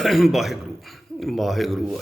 ਵਾਹਿਗੁਰੂ ਵਾਹਿਗੁਰੂ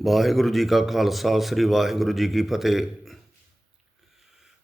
ਵਾਹਿਗੁਰੂ ਜੀ ਕਾ ਖਾਲਸਾ, ਸ੍ਰੀ ਵਾਹਿਗੁਰੂ ਜੀ ਕੀ ਫਤਿਹ।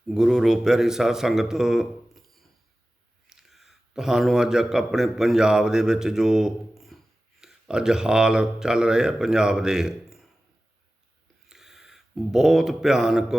ਗੁਰੂ ਰੂਪ ਪਿਆਰੀ ਸਾਧ ਸੰਗਤ, ਤੁਹਾਨੂੰ ਅੱਜ ਇੱਕ ਆਪਣੇ ਪੰਜਾਬ ਦੇ ਵਿੱਚ ਜੋ ਅੱਜ ਹਾਲ ਚੱਲ ਰਹੇ ਆ ਪੰਜਾਬ ਦੇ, ਬਹੁਤ ਭਿਆਨਕ,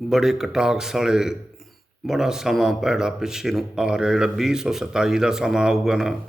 ਬੜੇ ਕਟਾਕਸ ਵਾਲੇ ਬੜਾ ਸਮਾਂ ਭੈੜਾ ਪਿੱਛੇ ਨੂੰ ਆ ਰਿਹਾ, ਜਿਹੜਾ 2027 ਦਾ ਸਮਾਂ ਆਊਗਾ ਨਾ।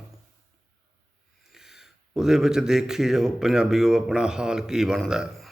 ਉਹਦੇ ਵਿੱਚ ਦੇਖੀ ਜਾਓ ਉਹ ਆਪਣਾ ਹਾਲ ਕੀ ਬਣਦਾ।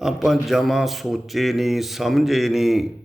ਆਪਾਂ ਜਮਾ ਸੋਚੇ ਨਹੀਂ, ਸਮਝੇ ਨਹੀਂ।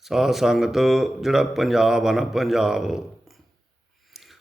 ਸਾਧ ਸੰਗਤ, ਜਿਹੜਾ ਪੰਜਾਬ ਆ ਨਾ, ਪੰਜਾਬ।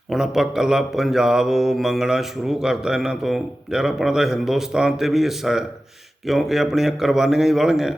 ਹੁਣ ਆਪਾਂ ਕੱਲਾ ਪੰਜਾਬ ਮੰਗਣਾ ਸ਼ੁਰੂ ਕਰਤਾ ਇਹਨਾਂ ਤੋਂ। ਯਾਰ, ਆਪਣਾ ਤਾਂ ਹਿੰਦੁਸਤਾਨ ਤੇ ਵੀ ਹਿੱਸਾ ਹੈ। ਕਿਉਂਕਿ ਆਪਣੀਆਂ ਕੁਰਬਾਨੀਆਂ ਹੀ ਵਾਲੀਆਂ।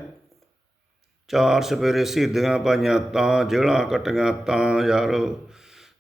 ਚਾਰ ਸਪੇਰੇ ਸ਼ਹੀਦੀਆਂ ਪਾਈਆਂ, ਤਾਂ ਜੇਲ੍ਹਾਂ ਕੱਟੀਆਂ, ਤਾਂ ਯਾਰ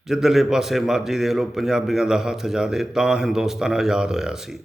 ਜਿੱਧਰਲੇ ਪਾਸੇ ਮਰਜ਼ੀ ਦੇਖ ਲਓ, ਪੰਜਾਬੀਆਂ ਦਾ ਹੱਥ ਜਾਦੇ ਤਾਂ ਹਿੰਦੁਸਤਾਨ ਆਜ਼ਾਦ ਹੋਇਆ ਸੀ।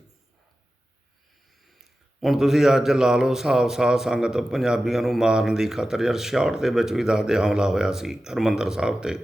ਹੁਣ ਤੁਸੀਂ ਅੱਜ ਲਾ ਲਓ ਹਿਸਾਬ ਸਾਹ ਸੰਗਤ ਪੰਜਾਬੀਆਂ ਨੂੰ ਮਾਰਨ ਦੀ ਖਤਰ, ਯਾਰ 66 ਦੇ ਵਿੱਚ ਵੀ ਦੱਸਦੇ ਹਮਲਾ ਹੋਇਆ ਸੀ ਹਰਮੰਦਰ ਸਾਹਿਬ ਤੇ।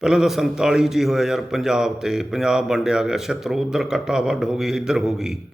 ਪਹਿਲਾਂ ਤਾਂ 47 ਚ ਹੀ ਹੋਇਆ ਯਾਰ ਪੰਜਾਬ ਤੇ, ਪੰਜਾਬ ਵੰਡਿਆ ਗਿਆ ਛਤਰ ਉਧਰ ਕੱਟਾ ਵੱਢ ਹੋ ਗਈ, ਇੱਧਰ ਹੋ ਗਈ।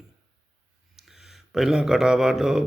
ਪਹਿਲਾਂ ਕਟਾ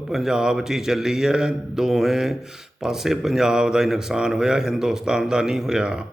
ਪੰਜਾਬ 'ਚ ਹੀ ਚੱਲੀ ਹੈ ਦੋਵੇਂ ਪਾਸੇ ਪੰਜਾਬ ਦਾ ਹੀ ਨੁਕਸਾਨ ਹੋਇਆ, ਹਿੰਦੁਸਤਾਨ ਦਾ ਨਹੀਂ ਹੋਇਆ।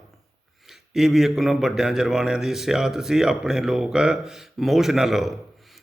ਇਹ ਵੀ ਇੱਕ ਉਹਨਾਂ ਵੱਡਿਆਂ ਜਰਵਾਣਿਆਂ ਦੀ ਸਿਆਤ ਸੀ, ਆਪਣੇ ਲੋਕ ਇਮੋਸ਼ਨਲ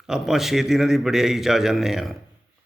ਆਪਾਂ ਛੇਤੀ ਇਹਨਾਂ ਦੀ ਵਡਿਆਈ 'ਚ ਆ ਜਾਂਦੇ ਆ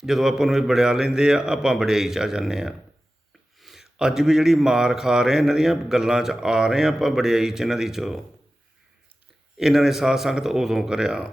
ਜਦੋਂ ਆਪਾਂ ਨੂੰ ਇਹ ਵੜਿਆ ਲੈਂਦੇ ਆ, ਆਪਾਂ ਵਡਿਆਈ 'ਚ ਆ ਜਾਂਦੇ ਆ ਅੱਜ ਵੀ ਜਿਹੜੀ ਮਾਰ ਖਾ ਰਹੇ ਇਹਨਾਂ ਦੀਆਂ ਗੱਲਾਂ 'ਚ ਆ ਰਹੇ ਆ ਆਪਾਂ ਵਡਿਆਈ 'ਚ ਇਹਨਾਂ ਦੀ 'ਚ। ਇਹਨਾਂ ਨੇ ਸਾਧ ਸੰਗਤ ਉਦੋਂ ਕਰਿਆ।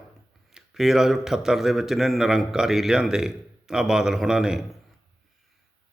ਫਿਰ ਆ ਜੋ 78 ਦੇ ਵਿੱਚ ਨੇ ਨਿਰੰਕਾਰੀ ਲਿਆਂਦੇ ਆ ਬਾਦਲ ਹੁਣਾਂ ਨੇ।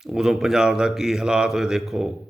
ਉਦੋਂ ਪੰਜਾਬ ਦਾ ਕੀ ਹਾਲਾਤ ਹੋਏ ਦੇਖੋ,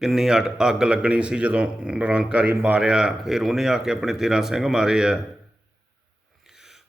ਕਿੰਨੀ ਅੱਡ- ਅੱਗ ਲੱਗਣੀ ਸੀ ਜਦੋਂ ਨਿਰੰਕਾਰੀ ਮਾਰਿਆ, ਫਿਰ ਉਹਨੇ ਆ ਕੇ ਆਪਣੇ 13 ਸਿੰਘ ਮਾਰੇ ਆ।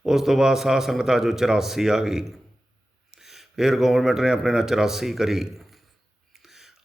ਉਸ ਤੋਂ ਬਾਅਦ ਸਾਧ ਸੰਗਤ ਆ ਜੋ 84 ਆ ਗਈ। ਫਿਰ ਗਵਰਨਮੈਂਟ ਨੇ ਆਪਣੇ ਨਾਲ 84 ਕਰੀ।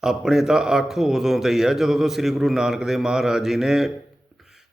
ਆਪਣੇ ਤਾਂ ਆਖੋ ਉਦੋਂ ਤੇ ਹੀ ਹੈ ਜਦੋਂ ਤੋਂ ਸ੍ਰੀ ਗੁਰੂ ਨਾਨਕ ਦੇਵ ਮਹਾਰਾਜ ਜੀ ਨੇ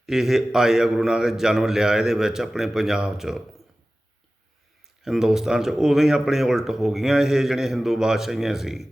ਇਹ ਆਏ ਆ ਗੁਰੂ ਨਾਨਕ ਜਨਮ ਲਿਆ ਇਹਦੇ ਵਿੱਚ ਆਪਣੇ ਪੰਜਾਬ 'ਚ। ਹਿੰਦੁਸਤਾਨ 'ਚ ਉਦੋਂ ਹੀ ਆਪਣੇ ਉਲਟ ਹੋ ਗਈਆਂ ਇਹ ਜਿਹੜੇ ਹਿੰਦੂ ਬਾਦਸ਼ਾਹੀਆਂ ਸੀ।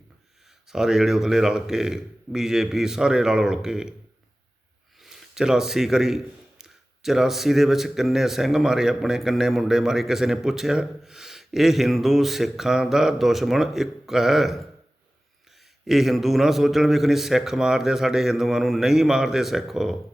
ਸਾਰੇ ਜਿਹੜੇ ਉਤਲੇ ਰਲ ਕੇ, ਬੀਜੇਪੀ ਸਾਰੇ ਰਲ ਉਲ ਕੇ। 84 ਕਰੀ। 84 ਦੇ ਵਿੱਚ ਕਿੰਨੇ ਸਿੰਘ ਮਾਰੇ, ਆਪਣੇ ਕਿੰਨੇ ਮੁੰਡੇ ਮਾਰੇ, ਕਿਸੇ ਨੇ ਪੁੱਛਿਆ? ਇਹ ਹਿੰਦੂ ਸਿੱਖਾਂ ਦਾ ਦੁਸ਼ਮਣ ਇੱਕ ਹੈ। ਇਹ ਹਿੰਦੂ ਨਾ ਸੋਚਣ ਵੀ ਕਿ ਨਹੀਂ, ਸਿੱਖ ਮਾਰਦੇ ਸਾਡੇ ਹਿੰਦੂਆਂ ਨੂੰ, ਨਹੀਂ ਮਾਰਦੇ ਸਿੱਖੋ।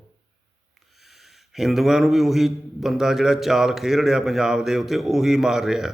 ਹਿੰਦੂਆਂ ਨੂੰ ਵੀ ਉਹੀ ਬੰਦਾ ਜਿਹੜਾ ਚਾਲ ਖੇਡ ਰਿਹਾ ਪੰਜਾਬ ਦੇ ਉੱਤੇ, ਉਹੀ ਮਾਰ ਰਿਹਾ।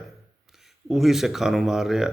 ਉਹੀ ਸਿੱਖਾਂ ਨੂੰ ਮਾਰ ਰਿਹਾ।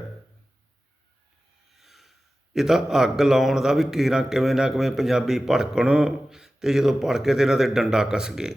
ਇਹ ਤਾਂ ਅੱਗ ਲਾਉਣ ਦਾ ਵੀ ਕੀਰਾਂ ਕਿਵੇਂ ਨਾ ਕਿਵੇਂ ਪੰਜਾਬੀ ਭੜਕਣ ਤੇ ਜਦੋਂ ਭੜਕੇ ਤੇ ਇਹਨਾਂ ਦੇ ਡੰਡਾ ਕੱਸ ਗਏ।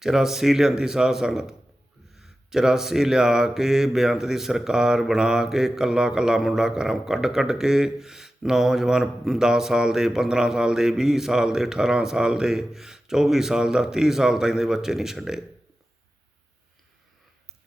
84 ਲਿਆਂਦੀ ਸਾਧ ਸੰਗਤ। 84 ਲਿਆ ਕੇ ਬੇਅੰਤ ਦੀ ਸਰਕਾਰ ਬਣਾ ਕੇ ਕੱਲਾ ਕੱਲਾ ਮੁੰਡਾ ਘਰੋਂ ਕੱਢ ਕੱਢ ਕੇ ਨੌਜਵਾਨ 10 ਸਾਲ ਦੇ 15 ਸਾਲ ਦੇ 20 ਸਾਲ ਦੇ 18 ਸਾਲ ਦੇ 24 ਸਾਲ ਦਾ 30 ਸਾਲ ਤਾਈਂ ਦੇ ਬੱਚੇ ਨਹੀਂ ਛੱਡੇ।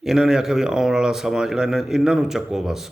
ਇਹਨਾਂ ਨੇ ਆਖਿਆ ਵੀ ਆਉਣ ਵਾਲਾ ਸਮਾਂ ਜਿਹੜਾ ਇਹਨਾਂ ਇਹਨਾਂ ਨੂੰ ਚੱਕੋ ਬਸ।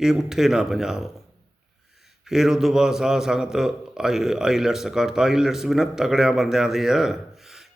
ਇਹ ਉੱਠੇ ਨਾ ਪੰਜਾਬ। ਫਿਰ ਉਦੋਂ ਬਾਅਦ ਸਾਹ ਸੰਗਤ ਆਈ, ਆਈਲੈਟਸ ਕਰਤਾ। ਆਈਲੈਟਸ ਵੀ ਨਾ ਤਕੜਿਆਂ ਬੰਦਿਆਂ ਦੇ ਆ।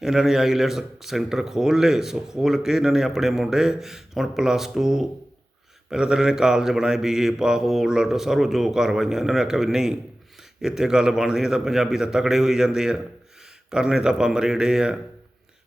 ਇਹਨਾਂ ਨੇ ਆਈਲੈਟਸ ਸੈਂਟਰ ਖੋਲ ਲਏ। ਸੋ ਖੋਲ ਕੇ ਇਹਨਾਂ ਨੇ ਆਪਣੇ ਮੁੰਡੇ, ਹੁਣ ਪਲੱਸ 2 ਪਹਿਲਾਂ ਤਾਂ ਇਹਨਾਂ ਨੇ ਕਾਲਜ ਬਣਾਏ ਬੀਏ ਪਾ ਹੋਰ ਲਟੋ ਸਾਰੋ ਜੋ ਕਰਵਾਈਆਂ। ਇਹਨਾਂ ਨੇ ਆਖਿਆ ਵੀ ਨਹੀਂ, ਇੱਥੇ ਗੱਲ ਬਣਦੀ ਨਹੀਂ ਤਾਂ ਪੰਜਾਬੀ ਤਾਂ ਤਕੜੇ ਹੋਈ ਜਾਂਦੇ ਆ। ਕਰਨੇ ਤਾਂ ਆਪਾਂ ਮਰੇੜੇ ਆ।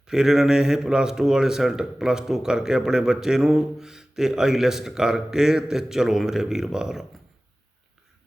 ਫਿਰ ਇਹਨਾਂ ਨੇ ਇਹ ਪਲੱਸ 2 ਵਾਲੇ ਸੈਂਟ ਪਲੱਸ 2 ਕਰਕੇ ਆਪਣੇ ਬੱਚੇ ਨੂੰ ਤੇ ਆਈਲੈਸਟ ਕਰਕੇ ਤੇ ਚਲੋ ਮੇਰੇ ਵੀਰ ਬਾਹਰ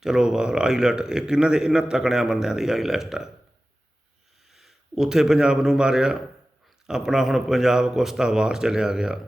ਚਲੋ ਬਾਹਰ ਆਈਲੈਟ ਇੱਕ ਇਹਨਾਂ ਦੇ, ਇਹਨਾਂ ਤਕੜਿਆਂ ਬੰਦਿਆਂ ਦੀ ਆਈਲੈਸਟ ਆ। ਉੱਥੇ ਪੰਜਾਬ ਨੂੰ ਮਾਰਿਆ। ਆਪਣਾ ਹੁਣ ਪੰਜਾਬ ਕੁਛ ਤਾਂ ਵਾਰ ਚਲਿਆ ਗਿਆ।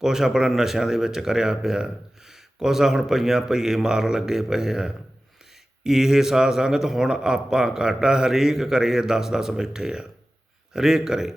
ਕੁਛ ਆਪਣਾ ਨਸ਼ਿਆਂ ਦੇ ਵਿੱਚ ਕਰਿਆ ਪਿਆ। ਕੁਛ ਹੁਣ ਪਈਆਂ ਪਈਏ ਮਾਰ ਲੱਗੇ ਪਏ ਆ। ਇਹ ਸਾਧ ਸੰਗਤ ਹੁਣ ਆਪਾਂ ਘਾਟਾ ਹਰੇਕ ਕਰੇ 10-10 ਬੈਠੇ ਆ, ਹਰੇਕ ਕਰੇ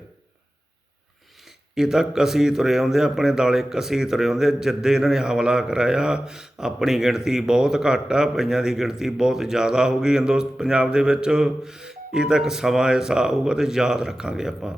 ਇਹ ਤਾਂ ਕਸੀ ਤੁਰੇ ਆਉਂਦੇ ਆਪਣੇ ਦਾਲੇ ਕਸੀ ਤੁਰੇ ਆਉਂਦੇ ਆ। ਜਿੱਦੇ ਇਹਨਾਂ ਨੇ ਹਮਲਾ ਕਰਾਇਆ, ਆਪਣੀ ਗਿਣਤੀ ਬਹੁਤ ਘੱਟ ਆ, ਪਈਆਂ ਦੀ ਗਿਣਤੀ ਬਹੁਤ ਜ਼ਿਆਦਾ ਹੋ ਗਈ ਹਿੰਦੂ ਪੰਜਾਬ ਦੇ ਵਿੱਚ। ਇਹ ਤਾਂ ਇੱਕ ਸਮਾਂ ਐਸਾ ਆਊਗਾ ਤੇ ਯਾਦ ਰੱਖਾਂਗੇ ਆਪਾਂ।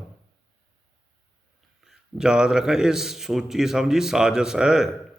ਯਾਦ ਰੱਖਾਂ, ਇਹ ਸੋਚੀ ਸਮਝੀ ਸਾਜ਼ਿਸ਼ ਹੈ।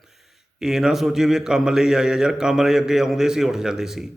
ਇਹ ਨਾ ਸੋਚੀ ਵੀ ਇਹ ਕੰਮ ਲਈ ਆਏ ਯਾਰ, ਕੰਮ ਲਈ ਅੱਗੇ ਆਉਂਦੇ ਸੀ, ਉੱਠ ਜਾਂਦੇ ਸੀ।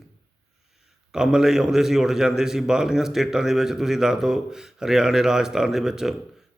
ਕੰਮ ਲਈ ਆਉਂਦੇ ਸੀ, ਉੱਠ ਜਾਂਦੇ ਸੀ। ਬਾਹਰਲੀਆਂ ਸਟੇਟਾਂ ਦੇ ਵਿੱਚ ਤੁਸੀਂ ਦੱਸ ਦਿਓ ਹਰਿਆਣੇ, ਰਾਜਸਥਾਨ ਦੇ ਵਿੱਚ,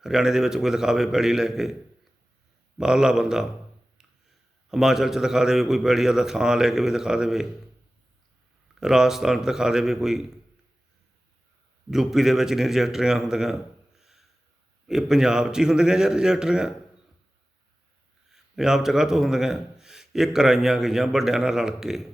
ਹਰਿਆਣੇ ਦੇ ਵਿੱਚ ਕੋਈ ਦਿਖਾਵੇ ਪੈੜੀ ਲੈ ਕੇ। ਬਾਹਰਲਾ ਬੰਦਾ, ਹਿਮਾਚਲ ਚ ਦਿਖਾ ਦੇਵੇ ਕੋਈ ਪੈੜੀ ਉਹਦਾ ਥਾਂ ਲੈ ਕੇ ਵੀ ਦਿਖਾ ਦੇਵੇ। ਰਾਜਸਥਾਨ ਦਿਖਾ ਦੇਵੇ ਕੋਈ। ਯੂਪੀ ਦੇ ਵਿੱਚ ਨਹੀਂ ਰਜਿਸਟਰੀਆਂ ਹੁੰਦੀਆਂ। ਇਹ ਪੰਜਾਬ 'ਚ ਹੀ ਹੁੰਦੀਆਂ ਜਾਂ ਰਜਿਸਟਰੀਆਂ ਪੰਜਾਬ 'ਚ ਕਾਹ ਤੋਂ ਹੁੰਦੀਆਂ? ਇਹ ਕਰਾਈਆਂ ਗਈਆਂ ਵੱਡਿਆਂ ਨਾਲ ਰਲ ਕੇ।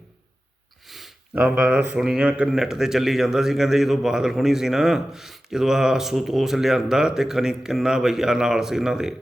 ਆ ਮੈਂ ਸੁਣੀਆਂ ਕਿ ਨੈਟ ਤੇ ਚੱਲੀ ਜਾਂਦਾ ਸੀ, ਕਹਿੰਦੇ ਜਦੋਂ ਬਾਦਲ ਹੋਣੀ ਸੀ ਨਾ, ਜਦੋਂ ਆ ਸੁਤੋਸ ਲਿਆਂਦਾ ਤੇ ਖਨੀ ਕਿੰਨਾ ਬਈਆ ਨਾਲ ਸੀ ਇਹਨਾਂ ਦੇ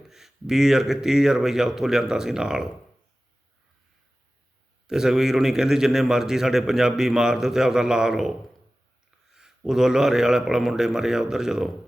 20000 ਕਿ 30000 ਬਈਆ ਉੱਥੋਂ ਲਿਆਂਦਾ ਸੀ ਨਾਲ। ਤੇ ਸੁਖਬੀਰ ਹੋਣੀ ਕਹਿੰਦੇ ਜਿੰਨੇ ਮਰਜ਼ੀ ਸਾਡੇ ਪੰਜਾਬੀ ਮਾਰ ਦਿਓ ਤੇ ਆਪਦਾ ਲਾ ਲਓ। ਉਦੋਂ ਲੁਹਾਰੇ ਵਾਲੇ ਆਪਣਾ ਮੁੰਡੇ ਮਰੇ ਆ ਉਧਰ ਜਦੋਂ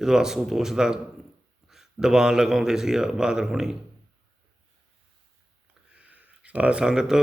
ਜਦੋਂ ਆਸੂਤੋਸ਼ ਦਾ ਦੀਵਾਨ ਲਗਾਉਂਦੇ ਸੀ ਬਾਦਲ ਹੋਣੀ। ਸਾਧ ਸੰਗਤ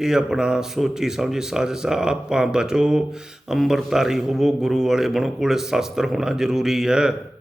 ਇਹ ਆਪਣਾ ਸੋਚੀ ਸਮਝੀ ਸਾਜ਼ਿਸ਼ ਆ, ਆਪਾਂ ਬਚੋ, ਅੰਮ੍ਰਿਤਧਾਰੀ ਹੋਵੋ, ਗੁਰੂ ਵਾਲੇ ਬਣੋ, ਕੋਲੇ ਸ਼ਾਸਤਰ ਹੋਣਾ ਜ਼ਰੂਰੀ ਹੈ।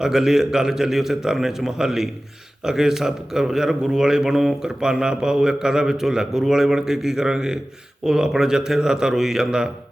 ਆ ਗੱਲੇ ਗੱਲ ਚੱਲੀ ਉੱਥੇ ਧਰਨੇ ਚ ਮਹਾਲੀ। ਅਗੇ ਸਭ ਯਾਰ ਗੁਰੂ ਵਾਲੇ ਬਣੋ, ਕਿਰਪਾਨਾ ਪਾਓ, ਇੱਕ ਆਦਾ ਵਿੱਚੋਂ ਲੈ, ਗੁਰੂ ਵਾਲੇ ਬਣ ਕੇ ਕੀ ਕਰਾਂਗੇ? ਉਹ ਆਪਣਾ ਜੱਥੇਦਾਰ ਤਾਂ ਰੋਈ ਜਾਂਦਾ।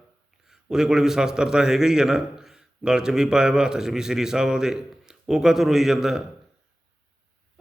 ਉਹਦੇ ਕੋਲੇ ਵੀ ਸ਼ਾਸਤਰ ਤਾਂ ਹੈਗਾ ਹੀ ਹੈ ਨਾ। ਗਲ 'ਚ ਵੀ ਪਾਇਆ ਵਾ, ਹੱਥ 'ਚ ਵੀ ਸ੍ਰੀ ਸਾਹਿਬ ਉਹਦੇ। ਉਹ ਕਾਹਤੋਂ ਰੋਈ ਜਾਂਦਾ?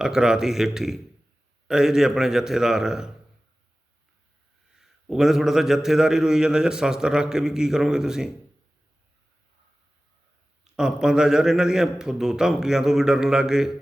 ਅਕਰਾਤੀ ਹੇਠੀ। ਇਹ ਜੇ ਆਪਣੇ ਜੱਥੇਦਾਰ ਆ। ਉਹ ਕਹਿੰਦੇ ਤੁਹਾਡਾ ਤਾਂ ਜੱਥੇਦਾਰ ਹੀ ਰੋਈ ਜਾਂਦਾ ਯਾਰ, ਸਸਤਾ ਰੱਖ ਕੇ ਵੀ ਕੀ ਕਰੋਗੇ ਤੁਸੀਂ? ਆਪਾਂ ਤਾਂ ਯਾਰ ਇਹਨਾਂ ਦੀਆਂ ਦੋ ਧਮਕੀਆਂ ਤੋਂ ਵੀ ਡਰਨ ਲੱਗ ਗਏ।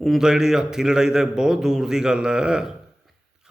ਉਂ ਤਾਂ ਜਿਹੜੀ ਹੱਥੀ ਲੜਾਈ ਤਾਂ ਬਹੁਤ ਦੂਰ ਦੀ ਗੱਲ ਹੈ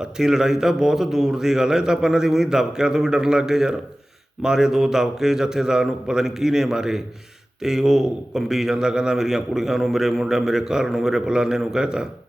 ਹੱਥੀ ਲੜਾਈ ਤਾਂ ਬਹੁਤ ਦੂਰ ਦੀ ਗੱਲ ਹੈ ਤਾਂ ਆਪਾਂ ਇਹਨਾਂ ਦੀ ਉਹੀ ਦਬਕਿਆਂ ਤੋਂ ਵੀ ਡਰਨ ਲੱਗ ਗਏ ਯਾਰ। ਮਾਰੇ ਦੋ ਦਬਕੇ ਜਥੇਦਾਰ ਨੂੰ, ਪਤਾ ਨਹੀਂ ਕੀ ਨੇ ਮਾਰੇ। ਤੇ ਉਹ ਕੰਬੀ ਜਾਂਦਾ, ਕਹਿੰਦਾ ਮੇਰੀਆਂ ਕੁੜੀਆਂ ਨੂੰ, ਮੇਰੇ ਮੁੰਡਾ ਮੇਰੇ ਘਰ ਨੂੰ, ਮੇਰੇ ਫਲਾਣੇ ਨੂੰ ਕਹਿਤਾ।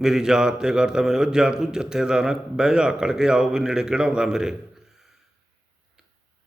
ਮੇਰੀ ਜਾਤ ਤੇ ਕਰਤਾ ਮੇਰੇ ਉਹ ਜਾ ਤੂੰ ਜਥੇਦਾਰ ਨਾ ਬਹਿ ਜਾ ਆਕੜ ਕੇ ਆਓ ਵੀ ਨੇੜੇ ਕਿਹੜਾ ਹੁੰਦਾ ਮੇਰੇ।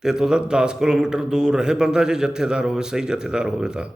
ਤੇ ਤੋਂ ਤਾਂ 10 ਕਿਲੋਮੀਟਰ ਦੂਰ ਰਹੇ ਬੰਦਾ, ਜੇ ਜੱਥੇਦਾਰ ਹੋਵੇ, ਸਹੀ ਜਥੇਦਾਰ ਹੋਵੇ ਤਾਂ।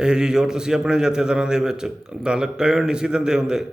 ਇਹ ਜੀ ਜ਼ੋਰ ਤੁਸੀਂ ਆਪਣੇ ਜਥੇਦਾਰਾਂ ਦੇ ਵਿੱਚ। ਗੱਲ ਕਹਿਣ ਨਹੀਂ ਸੀ ਦਿੰਦੇ ਹੁੰਦੇ।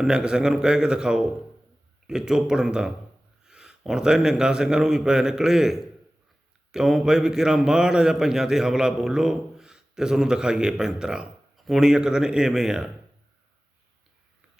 ਅਨਿਆਕ ਸਿੰਘਾਂ ਨੂੰ ਕਹਿ ਕੇ ਦਿਖਾਓ ਇਹ ਚੋਪੜਨ ਦਾ ਹੁਣ ਤਾਂ ਇਹ ਨਿੰਗਾ ਸਿੰਘਾਂ ਨੂੰ ਵੀ ਪੈ ਨਿਕਲੇ। ਕਿਉਂ ਭਾਈ ਵੀ ਕਿਰਾ ਮਾੜਾ ਜਾਂ ਪੰਜਾਂ ਤੇ ਹਮਲਾ ਬੋਲੋ ਤੇ ਤੁਹਾਨੂੰ ਦਿਖਾਈਏ ਪੈਂਤਰਾ। ਹੋਣੀ ਇੱਕ ਦਿਨ ਐਵੇਂ ਆ।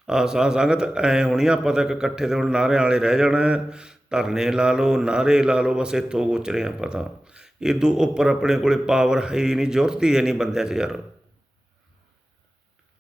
ਆ ਸਾਧ ਸੰਗਤ ਐ ਹੋਣੀ ਆ, ਆਪਾਂ ਤਾਂ ਇੱਕ ਇਕੱਠੇ ਤੇ ਹੁਣ ਨਾਰਿਆਂ ਵਾਲੇ ਰਹਿ ਜਾਣਾ ਧਰਨੇ ਲਾ ਲਓ ਨਾਰੇ ਲਾ ਲਓ ਬਸ ਇੱਥੋਂ ਗੋਚਰੇ ਆ ਪਤਾ ਇਦੋਂ ਉੱਪਰ ਆਪਣੇ ਕੋਲੇ ਪਾਵਰ ਹੈ ਹੀ ਨਹੀਂ ਜ਼ਰੂਰਤ ਹੀ ਹੈ ਨਹੀਂ ਬੰਦਿਆਂ 'ਚ ਯਾਰ।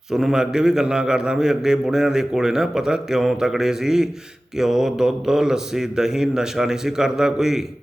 ਤੁਹਾਨੂੰ ਮੈਂ ਅੱਗੇ ਵੀ ਗੱਲਾਂ ਕਰਦਾ ਵੀ ਅੱਗੇ ਬੁੜਿਆਂ ਦੇ ਕੋਲੇ ਨਾ ਪਤਾ ਕਿਉਂ ਤਕੜੇ ਸੀ ਘਿਓ ਦੁੱਧ ਲੱਸੀ ਦਹੀਂ ਨਸ਼ਾ ਨਹੀਂ ਸੀ ਕਰਦਾ ਕੋਈ।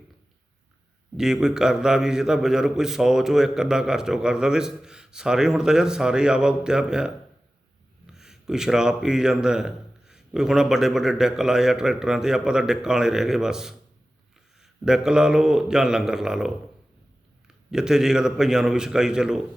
ਜੇ ਕੋਈ ਕਰਦਾ ਵੀ ਜੇ ਤਾਂ ਬਜ਼ੁਰਗ ਕੋਈ 100 ਚੋਂ ਇੱਕ ਅੱਧਾ ਘਰ ਚੋਂ ਕਰਦਾ ਤੇ ਸਾਰੇ ਹੁਣ ਤਾਂ ਯਾਰ ਸਾਰੇ ਹੀ ਆਵਾ ਉੱਤਿਆ ਪਿਆ। ਕੋਈ ਸ਼ਰਾਬ ਪੀ ਜਾਂਦਾ ਕੋਈ ਹੁਣ ਵੱਡੇ ਵੱਡੇ ਡੈਕ ਲਾਏ ਆ ਟਰੈਕਟਰਾਂ ਤੇ, ਆਪਾਂ ਤਾਂ ਡੈਕਾਂ ਵਾਲੇ ਰਹਿ ਗਏ ਬਸ। ਡੈਕ ਲਾ ਲਓ ਜਾਂ ਲੰਗਰ ਲਾ ਲਓ, ਜਿੱਥੇ ਜੀਗਾ ਤਾਂ ਭਈਆਂ ਨੂੰ ਵੀ ਛਕਾਈ ਚੱਲੋ,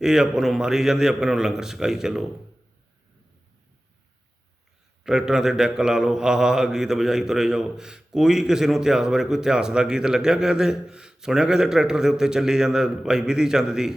ਇਹ ਆਪਾਂ ਨੂੰ ਮਾਰੀ ਜਾਂਦੇ ਆਪਾਂ ਨੂੰ ਲੰਗਰ ਛਕਾਈ ਚੱਲੋ। ਟਰੈਕਟਰਾਂ ਤੇ ਡੈਕ ਲਾ ਲਓ, ਹਾ ਹਾ ਹਾ, ਗੀਤ ਵਜਾਈ ਤੁਰੇ ਜਾਓ। ਕੋਈ ਕਿਸੇ ਨੂੰ ਇਤਿਹਾਸ ਬਾਰੇ, ਕੋਈ ਇਤਿਹਾਸ ਦਾ ਗੀਤ ਲੱਗਿਆ ਕਹਿੰਦੇ ਸੁਣਿਆ ਕਹਿੰਦੇ ਟਰੈਕਟਰ ਦੇ ਉੱਤੇ ਚੱਲੀ ਜਾਂਦਾ ਭਾਈ ਵਿਧੀ ਚੰਦ ਦੀ,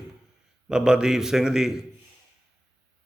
ਬਾਬਾ ਦੀਪ ਸਿੰਘ ਦੀ,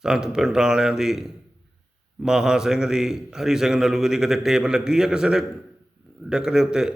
ਸੰਤ ਪਿੰਡਾਂ ਵਾਲਿਆਂ ਦੀ, ਮਾਹਾ ਸਿੰਘ ਦੀ, ਹਰੀ ਸਿੰਘ ਨਲੂਏ ਦੀ ਕਿਤੇ ਟੇਪ ਲੱਗੀ ਆ ਕਿਸੇ ਦੇ ਡੈਕ ਦੇ ਉੱਤੇ?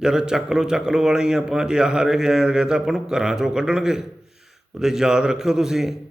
ਜਦ ਚੱਕ ਲੋ ਚੱਕ ਲੋ ਵਾਲੇ ਹੀ ਆਪਾਂ, ਜੇ ਆਹ ਰਹਿ ਗਏ ਗਏ ਤਾਂ ਆਪਾਂ ਨੂੰ ਘਰਾਂ ਚੋਂ ਕੱਢਣਗੇ। ਉਹਦੇ ਯਾਦ ਰੱਖਿਓ ਤੁਸੀਂ।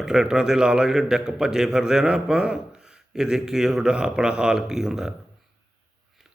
ਟਰੈਕਟਰਾਂ ਤੇ ਲਾ ਲਾ ਜਿਹੜੇ ਡੈਕ ਭੱਜੇ ਫਿਰਦੇ ਆ ਨਾ ਆਪਾਂ, ਇਹ ਦੇਖੀਏ ਤੁਹਾਡਾ ਆਪਣਾ ਹਾਲ ਕੀ ਹੁੰਦਾ।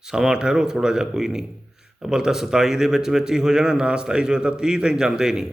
ਸਮਾਂ ਠਹਿਰੋ ਥੋੜਾ ਜਿਹਾ ਕੋਈ ਨਹੀਂ। ਅਬਲ ਤਾਂ 27 ਦੇ ਵਿੱਚ ਵਿੱਚ ਹੀ ਹੋ ਜਾਣਾ, ਨਾ 27 ਜੋ ਤਾਂ 30 ਤਾਈਂ ਜਾਂਦੇ ਨਹੀਂ।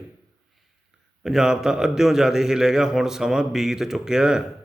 ਪੰਜਾਬ ਤਾਂ ਅੱਧਿਓਂ ਜ਼ਿਆਦਾ ਇਹ ਲੈ ਗਿਆ, ਹੁਣ ਸਮਾਂ ਬੀਤ ਚੁੱਕਿਆ ਹੈ।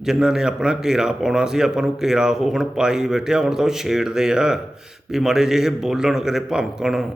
ਜਿਨ੍ਹਾਂ ਨੇ ਆਪਣਾ ਘੇਰਾ ਪਾਉਣਾ ਸੀ, ਆਪਾਂ ਨੂੰ ਘੇਰਾ ਉਹ ਹੁਣ ਪਾਈ ਬੈਠਿਆ, ਹੁਣ ਤਾਂ ਉਹ ਛੇੜਦੇ ਆ। ਵੀ ਮਾੜੇ ਜਿਹੇ ਬੋਲਣ, ਕਿਤੇ ਭਮਕਣ।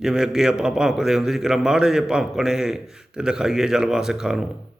ਜਿਵੇਂ ਅੱਗੇ ਆਪਾਂ ਭੌਂਕਦੇ ਹੁੰਦੇ ਸੀ ਕਿ ਮਾੜੇ ਜੇ ਭੌਂਕਣ ਇਹ ਤੇ ਦਿਖਾਈਏ ਜਲਵਾ ਸਿੱਖਾਂ ਨੂੰ।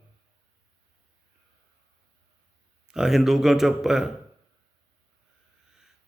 ਆ ਹਿੰਦੂ ਕਿਉਂ ਚੁੱਪ ਹੈ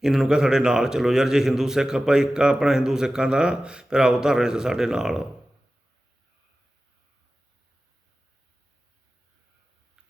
ਇਹਨਾਂ ਨੂੰ ਕਹ ਸਾਡੇ ਨਾਲ ਚਲੋ ਯਾਰ, ਜੇ ਹਿੰਦੂ ਸਿੱਖ, ਆਪਾਂ ਇੱਕ ਆਪਣਾ ਹਿੰਦੂ ਸਿੱਖਾਂ ਦਾ, ਫਿਰ ਆਓ ਧਰਨੇ ਤੇ ਸਾਡੇ ਨਾਲ।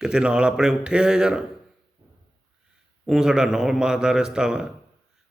ਕਿਤੇ ਨਾਲ ਆਪਣੇ ਉੱਠੇ ਆ ਯਾਰ? ਉਹ ਸਾਡਾ ਨੌ ਮਾਸ ਦਾ ਰਸਤਾ ਵਾ।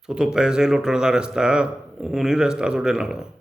ਸੋ ਤੋਂ ਪੈਸੇ ਲੁੱਟਣ ਦਾ ਰਸਤਾ, ਉਹ ਨਹੀਂ ਰਸਤਾ ਤੁਹਾਡੇ ਨਾਲ।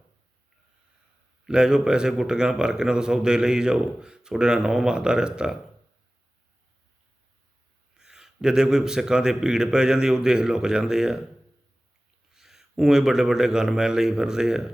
ਲੈ ਜਾਓ, ਪੈਸੇ ਗੁੱਟੀਆਂ ਭਰ ਕੇ ਨਾ ਤਾਂ ਸੌਦੇ ਲਈ ਜਾਓ। ਤੁਹਾਡੇ ਨਾਲ ਨੌ ਮਾਸ ਦਾ ਰਸਤਾ। ਜਦੇ ਕੋਈ ਸਿੱਖਾਂ ਦੇ ਭੀੜ ਪੈ ਜਾਂਦੀ, ਉਹ ਦੇਖ ਲੁਕ ਜਾਂਦੇ ਆ। ਉਵੇਂ ਵੱਡੇ ਵੱਡੇ ਗਨਮੈਨ ਲਈ ਫਿਰਦੇ ਆ।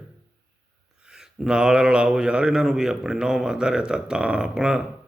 ਨਾਲ ਰਲਾਓ ਯਾਰ, ਇਹਨਾਂ ਨੂੰ ਵੀ ਆਪਣੇ ਨੌ ਮਾਦਾ ਰਸਤਾ, ਤਾਂ ਆਪਣਾ।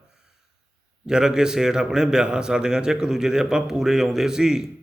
ਜਰ ਅੱਗੇ ਸੇਠ ਆਪਣੇ ਵਿਆਹਾਂ ਸ਼ਾਦੀਆਂ 'ਚ ਇੱਕ ਦੂਜੇ ਦੇ ਆਪਾਂ ਪੂਰੇ ਆਉਂਦੇ ਸੀ।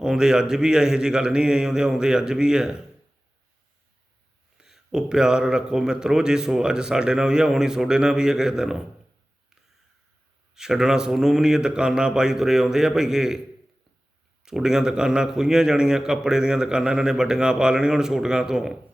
ਆਉਂਦੇ ਅੱਜ ਵੀ ਆ, ਇਹੋ ਜੀ ਗੱਲ ਨਹੀਂ ਆਉਂਦੇ ਆਉਂਦੇ ਅੱਜ ਵੀ ਹੈ ਉਹ ਪਿਆਰ ਰੱਖੋ ਮਿੱਤਰੋ, ਜੇ ਸੋ ਅੱਜ ਸਾਡੇ ਨਾਲ ਵੀ ਆ, ਹੋਣੀ ਤੁਹਾਡੇ ਨਾਲ ਵੀ ਹੈ ਕਿਸੇ ਦਿਨ। ਛੱਡਣਾ ਸੋਨੂੰ ਵੀ ਨਹੀਂ, ਇਹ ਦੁਕਾਨਾਂ ਪਾਈ ਤੁਰੇ ਆਉਂਦੇ ਆ ਭਈਏ। ਤੁਹਾਡੀਆਂ ਦੁਕਾਨਾਂ ਖੁੱਈਆਂ ਜਾਣੀਆਂ, ਕੱਪੜੇ ਦੀਆਂ ਦੁਕਾਨਾਂ ਇਹਨਾਂ ਨੇ ਵੱਡੀਆਂ ਪਾ ਲੈਣੀਆਂ ਹੁਣ ਛੋਟੀਆਂ ਤੋਂ।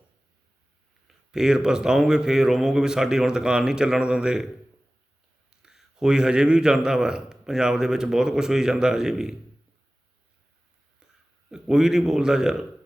ਫੇਰ ਪਛਤਾਉਂਗੇ ਫੇਰ ਰੋਵੋਗੇ ਵੀ ਸਾਡੀ ਹੁਣ ਦੁਕਾਨ ਨਹੀਂ ਚੱਲਣ ਦਿੰਦੇ। ਹੋਈ ਹਜੇ ਵੀ ਜਾਂਦਾ ਵਾ, ਪੰਜਾਬ ਦੇ ਵਿੱਚ ਬਹੁਤ ਕੁਝ ਹੋਈ ਜਾਂਦਾ ਹਜੇ ਵੀ। ਕੋਈ ਨਹੀਂ ਬੋਲਦਾ ਯਾਰ।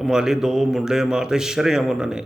ਅਮਾਲੀ ਦੋ ਮੁੰਡੇ ਮਾਰਦੇ ਸ਼ਰੇਆਮ ਉਹਨਾਂ ਨੇ।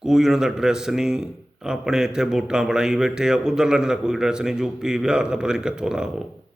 ਕੋਈ ਉਹਨਾਂ ਦਾ ਐਡਰੈਸ ਨਹੀਂ ਆਪਣੇ ਇੱਥੇ ਵੋਟਾਂ ਬਣਾਈ ਬੈਠੇ ਆ ਉਧਰ ਦਾ ਕੋਈ ਐਡਰੈਸ ਨਹੀਂ ਯੂਪੀ ਬਿਹਾਰ ਦਾ ਪਤਾ ਨਹੀਂ ਕਿੱਥੋਂ ਦਾ ਉਹ।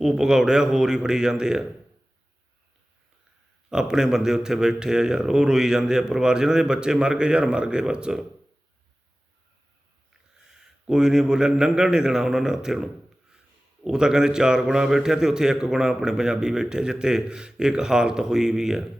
ਉਹ ਭਗੌੜਿਆ ਹੋਰ ਹੀ ਫੜੀ ਜਾਂਦੇ ਆ। ਆਪਣੇ ਬੰਦੇ ਉੱਥੇ ਬੈਠੇ ਆ ਯਾਰ ਉਹ ਰੋਈ ਜਾਂਦੇ ਆ ਪਰਿਵਾਰ ਜਿਹਨਾਂ ਦੇ ਬੱਚੇ ਮਰ ਗਏ ਯਾਰ ਮਰ ਗਏ ਬਸ। ਕੋਈ ਨਹੀਂ ਬੋਲਿਆ ਲੰਘਣ ਨਹੀਂ ਦੇਣਾ ਉਹਨਾਂ ਨੇ ਉੱਥੇ ਨੂੰ ਉਹ ਤਾਂ ਕਹਿੰਦੇ ਚਾਰ ਗੁਣਾ ਬੈਠੇ ਆ ਤੇ ਉੱਥੇ ਇੱਕ ਗੁਣਾ ਆਪਣੇ ਪੰਜਾਬੀ ਬੈਠੇ ਆ, ਜਿੱਥੇ ਇੱਕ ਹਾਲਤ ਹੋਈ ਵੀ ਹੈ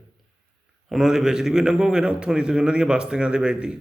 ਉਹਨਾਂ ਦੇ ਵਿੱਚ ਦੀ ਵੀ ਲੰਘੋਗੇ ਨਾ, ਉੱਥੋਂ ਦੀ ਤੁਸੀਂ ਉਹਨਾਂ ਦੀਆਂ ਬਸਤੀਆਂ ਦੇ ਵਿੱਚ ਦੀ।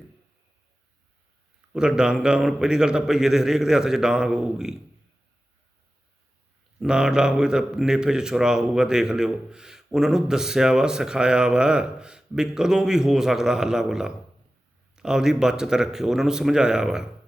ਉਹ ਤਾਂ ਡਾਂਗਾ, ਹੁਣ ਪਹਿਲੀ ਗੱਲ ਤਾਂ ਭਈਏ ਦੇ ਹਰੇਕ ਦੇ ਹੱਥ 'ਚ ਡਾਂਗ ਹੋਊਗੀ। ਨਾ ਡਾਂਗ ਹੋਈ ਤਾਂ ਨੇਫੇ 'ਚ ਛੁਰਾ ਹੋਊਗਾ, ਦੇਖ ਲਿਓ। ਉਹਨਾਂ ਨੂੰ ਦੱਸਿਆ ਵਾ, ਸਿਖਾਇਆ ਵਾ ਵੀ ਕਦੋਂ ਵੀ ਹੋ ਸਕਦਾ ਹੱਲਾ ਗੁੱਲਾ ਆਪਦੀ ਬਚਤ ਰੱਖਿਓ, ਉਹਨਾਂ ਨੂੰ ਸਮਝਾਇਆ ਵਾ।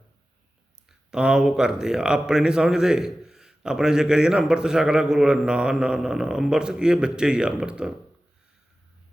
ਤਾਂ ਉਹ ਕਰਦੇ ਆ। ਆਪਣੇ ਨਹੀਂ ਸਮਝਦੇ। ਆਪਣੇ ਜੇ ਕਰੀਏ ਨਾ ਅੰਮ੍ਰਿਤ ਛਕ ਲਾ, ਗੁਰੂ ਵਾਲਾ, ਨਾ ਨਾ ਨਾ ਨਾ, ਅੰਮ੍ਰਿਤ ਕੀ ਇਹ ਬੱਚੇ ਹੀ ਆ ਅੰਮ੍ਰਿਤ।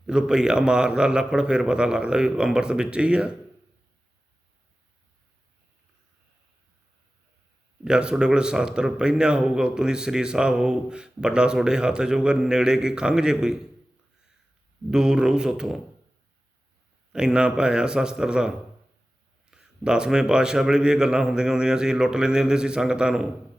ਜਦੋਂ ਭਈਆ ਮਾਰਦਾ ਲੱਫੜ ਫਿਰ ਪਤਾ ਲੱਗਦਾ ਵੀ ਅੰਮ੍ਰਿਤ ਵਿੱਚ ਹੀ ਆ। ਜਦ ਤੁਹਾਡੇ ਕੋਲ ਸ਼ਾਸਤਰ ਪਹਿਨਿਆ ਹੋਊਗਾ, ਉਤੋਂ ਦੀ ਸ੍ਰੀ ਸਾਹਿਬ ਹੋਊ ਵੱਡਾ ਤੁਹਾਡੇ ਹੱਥ ਜਾਊਗਾ ਨੇੜੇ ਕੀ ਖੰਘ ਜੇ ਕੋਈ? ਦੂਰ ਰਹੂ ਸੋਥੋਂ। ਇੰਨਾ ਪਾਇਆ ਸ਼ਾਸਤਰ ਦਾ। ਦਸਵੇਂ ਪਾਤਸ਼ਾਹ ਵੇਲੇ ਵੀ ਇਹ ਗੱਲਾਂ ਹੁੰਦੀਆਂ ਹੁੰਦੀਆਂ ਸੀ, ਲੁੱਟ ਲੈਂਦੇ ਹੁੰਦੇ ਸੀ ਸੰਗਤਾਂ ਨੂੰ।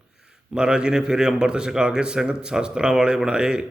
ਮਹਾਰਾਜ ਜੀ ਨੇ ਫਿਰ ਅੰਮ੍ਰਿਤ ਛਕਾ ਕੇ ਸੰਗਤ ਸ਼ਾਸਤਰਾਂ ਵਾਲੇ ਬਣਾਏ।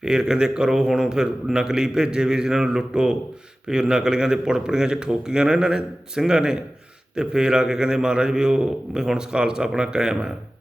ਫਿਰ ਕਹਿੰਦੇ ਕਰੋ ਹੁਣ ਫਿਰ ਨਕਲੀ ਭੇਜੇ ਵੀ ਜਿਹਨਾਂ ਨੂੰ ਲੁੱਟੋ। ਫਿਰ ਨਕਲੀਆਂ ਦੇ ਪੁੜਪੜੀਆਂ 'ਚ ਠੋਕੀਆਂ ਨਾ ਇਹਨਾਂ ਨੇ, ਸਿੰਘਾਂ ਨੇ, ਤੇ ਫਿਰ ਆ ਕੇ ਕਹਿੰਦੇ ਮਹਾਰਾਜ ਵੀ ਉਹ ਵੀ ਹੁਣ ਖਾਲਸਾ ਆਪਣਾ ਕਾਇਮ ਹੈ।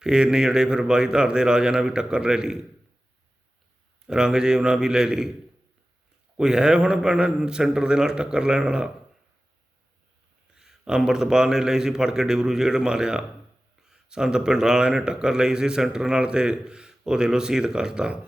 ਫਿਰ ਨਹੀਂ ਜਿਹੜੇ ਫਿਰ ਬਾਈ ਧਾਰ ਦੇ ਰਾਜਾ ਨਾਲ ਵੀ ਟੱਕਰ ਲੈ ਲਈ। ਰੰਗ ਜੇ ਉਹਨਾਂ ਵੀ ਲੈ ਲਈ। ਕੋਈ ਹੈ ਹੁਣ ਪੈਣਾ ਸੈਂਟਰ ਦੇ ਨਾਲ ਟੱਕਰ ਲੈਣ ਵਾਲਾ? ਅੰਮ੍ਰਿਤਪਾਲ ਨੇ ਲਈ ਸੀ ਫੜ ਕੇ ਡਿਬਰੂ ਜੇੜ ਮਾਰਿਆ। ਸੰਤ ਪਿੰਡਰਾਂ ਵਾਲਿਆਂ ਨੇ ਟੱਕਰ ਲਈ ਸੀ ਸੈਂਟਰ ਨਾਲ ਤੇ ਉਹਦੇ ਲੋ ਸ਼ਹੀਦ ਕਰਤਾ।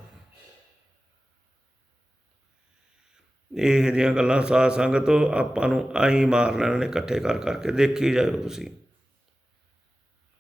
ਇਹ ਜਿਹੀਆਂ ਗੱਲਾਂ ਸਾਧ ਸੰਗਤ ਆਪਾਂ ਨੂੰ ਆਈ ਮਾਰ ਇਹਨਾਂ ਨੇ ਇਕੱਠੇ ਕਰ ਕਰਕੇ। ਦੇਖੀ ਜਾਇਓ ਤੁਸੀਂ।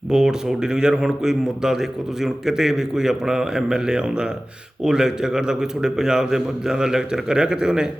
ਵੋਟ ਸੋਡੀ ਨੂੰ ਯਾਰ ਹੁਣ ਕੋਈ ਮੁੱਦਾ ਦੇਖੋ ਤੁਸੀਂ, ਹੁਣ ਕਿਤੇ ਵੀ ਕੋਈ ਆਪਣਾ ਐਮਐਲਏ ਆਉਂਦਾ, ਉਹ ਲੈਕਚਰ ਕਰਦਾ, ਕੋਈ ਤੁਹਾਡੇ ਪੰਜਾਬ ਦੇ ਮੁੱਦਿਆਂ ਦਾ ਲੈਕਚਰ ਕਰਿਆ ਕਿਤੇ ਉਹਨੇ?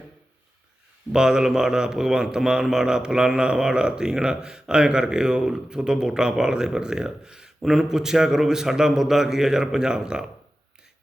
ਬਾਦਲ ਮਾੜਾ, ਭਗਵੰਤ ਮਾਨ ਮਾੜਾ, ਫਲਾਨਾ ਮਾੜਾ ਤੀਂਗਣਾ ਐਂ ਕਰਕੇ ਉਹ ਤੁਹਾਤੋਂ ਵੋਟਾਂ ਪਾਲਦੇ ਫਿਰਦੇ ਆ। ਉਹਨਾਂ ਨੂੰ ਪੁੱਛਿਆ ਕਰੋ ਵੀ ਸਾਡਾ ਮੁੱਦਾ ਕੀ ਹੈ ਯਾਰ ਪੰਜਾਬ ਦਾ?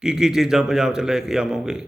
ਕੀ ਕੀ ਚੀਜ਼ਾਂ ਪੰਜਾਬ 'ਚ ਲੈ ਕੇ ਆਵਾਂਗੇ?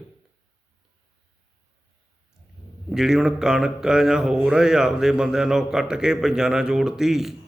ਜਿਹੜੀ ਹੁਣ ਕਣਕ ਆ ਜਾਂ ਹੋਰ ਆ, ਇਹ ਆਪਦੇ ਬੰਦਿਆਂ ਨਾਲ ਕੱਟ ਕੇ ਪਈਆਂ ਨਾਲ ਜੋੜਤੀ।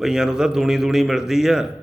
ਪਈਆਂ ਨੂੰ ਤਾਂ ਦੂਣੀ ਦੂਣੀ ਮਿਲਦੀ ਆ।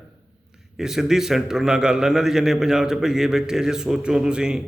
ਇਹ ਸਿੱਧੀ ਸੈਂਟਰ ਨਾਲ ਗੱਲ ਆ। ਇਹਨਾਂ ਦੀ ਜਿੰਨੇ ਪੰਜਾਬ 'ਚ ਭਈਏ ਬੈਠੇ ਜੇ ਸੋਚੋ ਤੁਸੀਂ।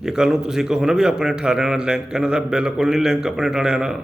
ਜੇ ਕੱਲ ਨੂੰ ਤੁਸੀਂ ਕਹੋ ਨਾ ਵੀ ਆਪਣੇ ਠਾਣਿਆਂ ਨਾਲ ਲਿੰਕ ਇਹਨਾਂ ਦਾ ਬਿਲਕੁਲ ਨਹੀਂ ਲਿੰਕ ਆਪਣੇ ਠਾਣਿਆਂ ਨਾਲ।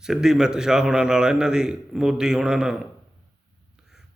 ਸਿੱਧੀ ਮਿੱਤ ਸ਼ਾਹ ਹੋਣਾ ਨਾਲ ਇਹਨਾਂ ਦੀ, ਮੋਦੀ ਹੋਣਾ ਨਾਲ।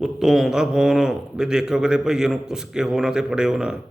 ਉੱਤੋਂ ਆਉਂਦਾ ਫੋਨ ਵੀ ਦੇਖਿਓ ਕਿਤੇ ਭਈਏ ਨੂੰ ਕੁਸ ਕੇ ਹੋਣਾ ਤੇ ਫੜਿਓ ਨਾ।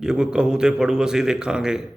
ਜੇ ਕੋਈ ਕਹੂ ਤੇ ਫੜੂ, ਅਸੀਂ ਦੇਖਾਂਗੇ।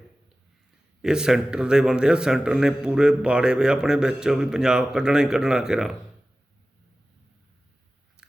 ਇਹ ਸੈਂਟਰ ਦੇ ਬੰਦੇ ਆ, ਸੈਂਟਰ ਨੇ ਪੂਰੇ ਬਾੜੇ ਵੇ ਆਪਣੇ ਵਿੱਚ ਵੀ ਪੰਜਾਬ ਕੱਢਣਾ ਹੀ ਕੱਢਣਾ ਕਿਰਾ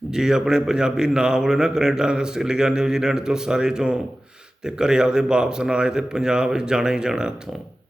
ਜੇ ਆਪਣੇ ਪੰਜਾਬੀ ਨਾ ਬੋਲੇ ਨਾ ਕੈਨੇਡਾ, ਆਸਟ੍ਰੇਲੀਆ, ਨਿਊਜ਼ੀਲੈਂਡ ਤੋਂ ਸਾਰੇ ਚੋਂ ਤੇ ਘਰੇ ਆਪਦੇ ਵਾਪਸ ਨਾ ਆਏ ਤੇ ਪੰਜਾਬ ਜਾਣਾ ਹੀ ਜਾਣਾ ਇੱਥੋਂ।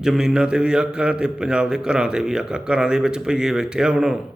ਜ਼ਮੀਨਾਂ ਤੇ ਵੀ ਆਕਾ ਤੇ ਪੰਜਾਬ ਦੇ ਘਰਾਂ ਤੇ ਵੀ ਆਕਾ ਘਰਾਂ ਦੇ ਵਿੱਚ ਭਈਏ ਬੈਠੇ ਆ ਹੁਣ।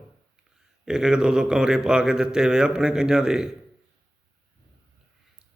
ਇੱਕ ਇੱਕ ਦੋ ਦੋ ਕਮਰੇ ਪਾ ਕੇ ਦਿੱਤੇ ਹੋਏ ਆਪਣੇ ਕਈਆਂ ਦੇ।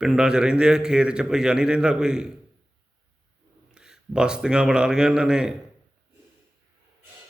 ਪਿੰਡਾਂ 'ਚ ਰਹਿੰਦੇ ਆ, ਖੇਤ 'ਚ ਭਈਆ ਨਹੀਂ ਰਹਿੰਦਾ ਕੋਈ। ਬਸਤੀਆਂ ਬਣਾ ਲਈਆਂ ਇਹਨਾਂ ਨੇ।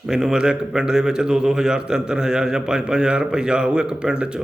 ਮੈਨੂੰ ਮਿਲਦਾ ਇੱਕ ਪਿੰਡ ਦੇ ਵਿੱਚ 2-2000 3-3000 ਜਾਂ 5-5000 ਰੁਪਈਆ ਆਊ ਇੱਕ ਪਿੰਡ 'ਚ।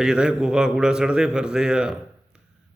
ਹਜੇ ਤਾਂ ਇਹ ਗੋਹਾ ਕੂੜਾ ਸੜਦੇ ਫਿਰਦੇ ਆ।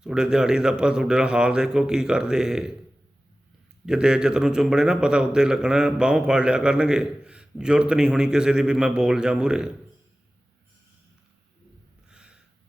ਤੁਹਾਡੇ ਦਿਹਾੜੀ ਦਾ ਆਪਾਂ ਤੁਹਾਡੇ ਨਾਲ ਹਾਲ ਦੇਖੋ ਕੀ ਕਰਦੇ ਇਹ। ਜਿੱਦੇ ਇੱਜ਼ਤ ਨੂੰ ਚੁੰਬਣੇ ਨਾ ਪਤਾ ਉੱਤੇ ਲੱਗਣਾ, ਬਾਹੋਂ ਫੜ ਲਿਆ ਕਰਨਗੇ। ਜ਼ਰੂਰਤ ਨਹੀਂ ਹੋਣੀ ਕਿਸੇ ਦੀ ਵੀ ਮੈਂ ਬੋਲ ਜਾ ਮੂਰੇ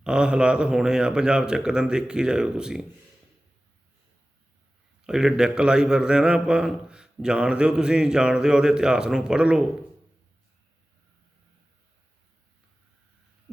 ਆ ਹਾਲਾਤ ਹੋਣੇ ਆ, ਪੰਜਾਬ ਚ ਇੱਕ ਦਿਨ ਦੇਖੀ ਜਾਇਓ ਤੁਸੀਂ। ਜਿਹੜੇ ਡੈਕ ਲਾਈ ਫਿਰਦੇ ਆ ਨਾ ਆਪਾਂ, ਜਾਣਦੇ ਹੋ ਤੁਸੀਂ, ਜਾਣਦੇ ਹੋ ਉਹਦੇ ਇਤਿਹਾਸ ਨੂੰ, ਪੜ੍ਹ ਲਓ।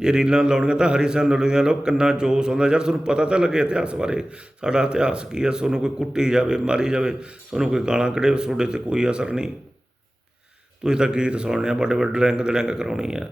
ਜੇ ਰੀਲਾਂ ਲਾਉਣੀਆਂ ਤਾਂ ਹਰੀ ਸਿੰਘ ਨਲੂਆਂ ਲਓ ਕਿੰਨਾ ਜੋਸ਼ ਹੁੰਦਾ ਯਾਰ ਤੁਹਾਨੂੰ ਪਤਾ ਤਾਂ ਲੱਗੇ ਇਤਿਹਾਸ ਬਾਰੇ, ਸਾਡਾ ਇਤਿਹਾਸ ਕੀ ਹੈ ਤੁਹਾਨੂੰ ਕੋਈ ਕੁੱਟੀ ਜਾਵੇ, ਮਾਰੀ ਜਾਵੇ, ਤੁਹਾਨੂੰ ਕੋਈ ਗਾਲਾਂ ਕੱਢੇ, ਤੁਹਾਡੇ ਤੇ ਕੋਈ ਅਸਰ ਨਹੀਂ। ਤੁਸੀਂ ਤਾਂ ਗੀਤ ਸੁਣਨੇ ਆ, ਵੱਡੇ ਵੱਡੇ ਲਿੰਗ ਦਲਿੰਗ ਕਰਾਉਣੀ ਆ।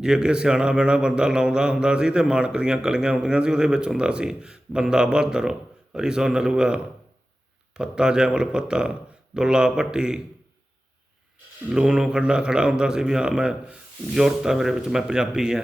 ਜੇ ਅੱਗੇ ਸਿਆਣਾ ਬੈਣਾ ਬੰਦਾ ਲਾਉਂਦਾ ਹੁੰਦਾ ਸੀ ਤੇ ਮਾਣਕ ਦੀਆਂ ਕਲੀਆਂ ਹੁੰਦੀਆਂ ਸੀ, ਉਹਦੇ ਵਿੱਚ ਹੁੰਦਾ ਸੀ, ਬੰਦਾ ਬਹਾਦਰ, ਹਰੀ ਸੋ ਨਲੂਆ ਫੱਤਾ ਜੈਮਲ ਫੱਤਾ, ਦੁੱਲਾ ਭੱਟੀ। ਲੂਣੋਂ ਖੰਡਾ ਖੜਾ ਹੁੰਦਾ ਸੀ ਵੀ ਹਾਂ, ਮੈਂ ਜ਼ੁਰਤ ਆ ਮੇਰੇ ਵਿੱਚ ਮੈਂ ਪੰਜਾਬੀ ਆ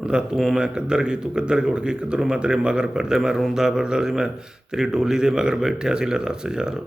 ਉਹਦਾ ਤੂੰ ਮੈਂ ਕਿੱਧਰ ਗਈ, ਤੂੰ ਕਿੱਧਰ ਉੱਠ ਗਈ, ਕਿੱਧਰੋਂ ਮੈਂ ਤੇਰੇ ਮਗਰ ਫਿਰਦਾ, ਮੈਂ ਰੋਂਦਾ ਫਿਰਦਾ ਸੀ, ਮੈਂ ਤੇਰੀ ਡੋਲੀ ਦੇ ਮਗਰ ਬੈਠਿਆ ਸੀ, ਲੈ ਦੱਸ ਯਾਰ।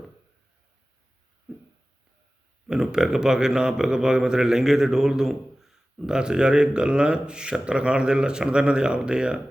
ਮੈਨੂੰ ਪੈਗ ਪਾ ਕੇ, ਨਾ ਪੈਗ ਪਾ ਕੇ ਮੈਂ ਤੇਰੇ ਲਹਿੰਗੇ ਤੇ ਡੋਲ ਦੂੰ। ਦੱਸ ਯਾਰ, ਇਹ ਗੱਲਾਂ ਛੱਤਰ ਖਾਣ ਦੇ ਲੱਛਣ ਤਾਂ ਇਹਨਾਂ ਦੇ ਆਪਦੇ ਆ।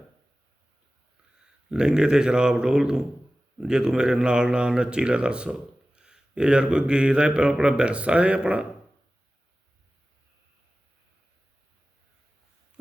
ਲਹਿੰਗੇ ਤੇ ਸ਼ਰਾਬ ਡੋਲ ਦੂੰ, ਜੇ ਤੂੰ ਮੇਰੇ ਨਾਲ ਨਾ ਨੱਚੀ, ਲੈ ਦੱਸ। ਇਹ ਯਾਰ ਕੋਈ ਗੀਤ ਹੈ ਆਪਣਾ ਵਿਰਸਾ ਹੈ ਆਪਣਾ।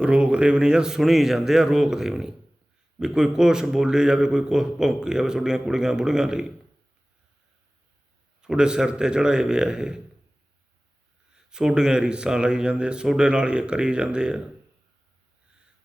ਰੋਕਦੇ ਵੀ ਨਹੀਂ ਯਾਰ ਸੁਣੀ ਜਾਂਦੇ ਆ, ਰੋਕਦੇ ਵੀ ਨਹੀਂ। ਵੀ ਕੋਈ ਕੁਛ ਬੋਲੇ ਜਾਵੇ, ਕੋਈ ਕੁਛ ਭੌਂਕੀ ਜਾਵੇ, ਤੁਹਾਡੀਆਂ ਕੁੜੀਆਂ ਬੁੜੀਆਂ ਲਈ ਤੁਹਾਡੇ ਸਿਰ ਤੇ ਚੜਾਏ ਵੇ ਆ ਇਹ। ਸੋਡੀਆਂ ਰੀਸਾਂ ਲਾਈ ਜਾਂਦੇ ਸੋਡੇ ਨਾਲ ਹੀ ਕਰੀ ਜਾਂਦੇ ਆ।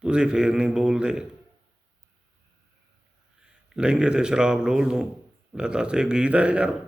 ਤੁਸੀਂ ਫੇਰ ਨਹੀਂ ਬੋਲਦੇ। ਲਹਿੰਗੇ ਤੇ ਸ਼ਰਾਬ ਡੋਲ ਦੂੰ, ਲੈ ਦੱਸ, ਇਹ ਗੀਤ ਹੈ ਯਾਰ?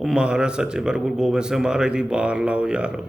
ਉਹ ਮਹਾਰਾਜ ਸੱਚੇ ਪਰ ਗੁਰੂ ਗੋਬਿੰਦ ਸਿੰਘ ਮਹਾਰਾਜ ਦੀ ਬਾਰ ਲਾਓ ਯਾਰ।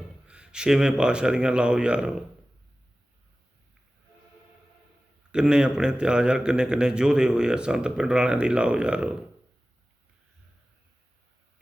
ਛੇਵੇਂ ਪਾਤਸ਼ਾਹ ਦੀਆਂ ਲਾਓ ਯਾਰ। ਕਿੰਨੇ ਆਪਣੇ ਇਤਿਹਾਸ ਯਾਰ, ਕਿੰਨੇ ਕਿੰਨੇ ਯੋਧੇ ਹੋਏ ਆ, ਸੰਤ ਪਿੰਡ ਵਾਲਿਆਂ ਦੀ ਲਾਓ ਯਾਰ।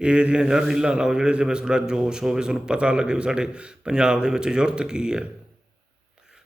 ਇਹ ਜਿਹੀਆਂ ਯਾਰ ਰੀਲਾਂ ਲਾਓ ਜਿਹੜੇ ਜਿਵੇਂ ਤੁਹਾਡਾ ਜੋਸ਼ ਹੋਵੇ ਤੁਹਾਨੂੰ ਪਤਾ ਲੱਗੇ ਵੀ ਸਾਡੇ ਪੰਜਾਬ ਦੇ ਵਿੱਚ ਜ਼ਰੂਰਤ ਕੀ ਹੈ।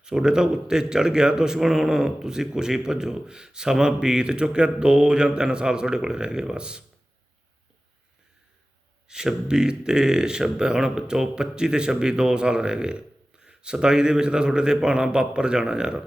ਤੁਹਾਡੇ ਤਾਂ ਉੱਤੇ ਚੜ ਗਿਆ ਦੁਸ਼ਮਣ ਹੁਣ, ਤੁਸੀਂ ਖੁਸ਼ੀ ਭੱਜੋ। ਸਮਾਂ ਬੀਤ ਚੁੱਕਿਆ 2 ਜਾਂ 3 ਸਾਲ ਤੁਹਾਡੇ ਕੋਲੇ ਰਹਿ ਗਏ ਬਸ। 26 ਤੇ 26 ਹੁਣ 25 ਤੇ 26 2 ਸਾਲ ਰਹਿ ਗਏ। 27 ਦੇ ਵਿੱਚ ਤਾਂ ਤੁਹਾਡੇ ਤੇ ਭਾਣਾ ਵਾਪਰ ਜਾਣਾ ਯਾਰ।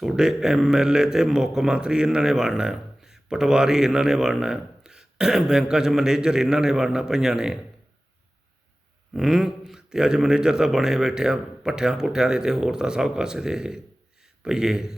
ਤੁਹਾਡੇ ਐਮਐਲਏ ਤੇ ਮੁੱਖ ਮੰਤਰੀ ਇਹਨਾਂ ਨੇ ਬਣਨਾ ਹੈ, ਪਟਵਾਰੀ ਇਹਨਾਂ ਨੇ ਬਣਨਾ ਹੈ, ਬੈਂਕਾਂ 'ਚ ਮੈਨੇਜਰ ਇਹਨਾਂ ਨੇ ਬਣਨਾ ਪਈਆਂ ਨੇ। ਹੂੰ, ਤੇ ਅੱਜ ਮੈਨੇਜਰ ਤਾਂ ਬਣੇ ਬੈਠੇ ਆ ਪੱਠਿਆਂ ਪੁੱਠਿਆਂ ਦੇ ਤੇ ਹੋਰ ਤਾਂ ਸਭ ਕਾਸੇ ਦੇ ਇਹ ਭਈਏ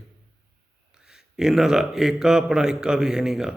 ਇਹਨਾਂ ਦਾ ਏਕਾ ਆਪਣਾ ਏਕਾ ਵੀ ਹੈ ਨਹੀਂਗਾ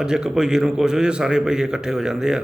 ਅੱਜ ਇੱਕ ਭਈਏ ਨੂੰ ਕੁਛ ਹੋ ਜੇ, ਸਾਰੇ ਭਈਏ ਇਕੱਠੇ ਹੋ ਜਾਂਦੇ ਆ।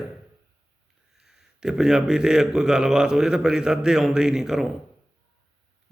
ਤੇ ਪੰਜਾਬੀ ਤੇ ਕੋਈ ਗੱਲਬਾਤ ਹੋ ਜੇ ਤਾਂ ਪਹਿਲੀ ਤਾਂ ਅੱਧੇ ਆਉਂਦੇ ਹੀ ਨਹੀਂ ਘਰੋਂ।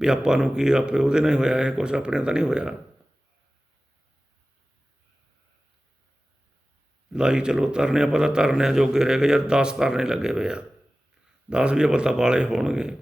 ਵੀ ਆਪਾਂ ਨੂੰ ਕੀ ਆਪੇ ਉਹਦੇ ਨਾਲ ਹੀ ਹੋਇਆ, ਇਹ ਕੁਛ ਆਪਣੇ ਤਾਂ ਨਹੀਂ ਹੋਇਆ। ਲਾਈ ਚਲੋ ਤਰਨੇ ਆਪਾਂ ਤਾਂ ਤਰਨਿਆਂ ਜੋਗੇ ਰਹਿ ਗਏ ਯਾਰ 10 ਤਰਨੇ ਲੱਗੇ ਹੋਏ ਆ। 10 ਵੀ ਆਪਾਂ ਤਾਂ ਵਾਲੇ ਹੋਣਗੇ।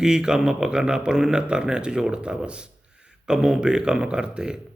ਕੀ ਕੰਮ ਆਪਾਂ ਕਰਨਾ, ਆਪਾਂ ਨੂੰ ਇਹਨਾਂ ਤਰਨਿਆਂ 'ਚ ਜੋੜਤਾ ਬਸ। ਕੰਮੋਂ ਬੇਕੰਮ ਕਰਤੇ।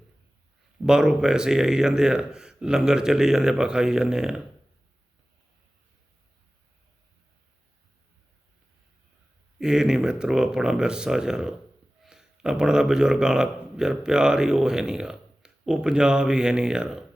ਬਾਹਰੋਂ ਪੈਸੇ ਆਈ ਜਾਂਦੇ ਆ, ਲੰਗਰ ਚੱਲੇ ਜਾਂਦੇ, ਆਪਾਂ ਖਾਈ ਜਾਂਦੇ ਆ। ਇਹ ਨਹੀਂ ਮਿੱਤਰੋ, ਆਪਣਾ ਵਿਰਸਾ ਯਾਰ ਆਪਣਾ ਤਾਂ ਬਜ਼ੁਰਗਾਂ ਵਾਲਾ ਯਾਰ ਪਿਆਰ ਹੀ ਉਹ ਹੈ ਨਹੀਂਗਾ ਉਹ ਪੰਜਾਬ ਹੀ ਹੈ ਨਹੀਂ ਯਾਰ।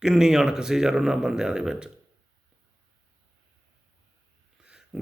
ਕਿੰਨੀ ਅਣਖ ਸੀ ਯਾਰ ਉਹਨਾਂ ਬੰਦਿਆਂ ਦੇ ਵਿੱਚ।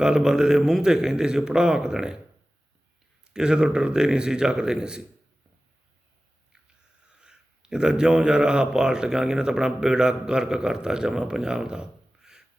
ਗੱਲ ਬੰਦੇ ਦੇ ਮੂੰਹ ਤੇ ਕਹਿੰਦੇ ਸੀ, ਉਹ ਪੜਾਕ ਦੇਣੇ। ਕਿਸੇ ਤੋਂ ਡਰਦੇ ਨਹੀਂ ਸੀ ਜੱਕਦੇ ਨਹੀਂ ਸੀ। ਇਹ ਤਾਂ ਜਿਉਂ ਯਾਰ ਆਹ ਪਾਲਟ ਗਾਂਗੇ ਨੇ ਤਾਂ ਆਪਣਾ ਬੇੜਾ ਗਰਕ ਕਰਤਾ ਜਮਾ ਪੰਜਾਬ ਦਾ।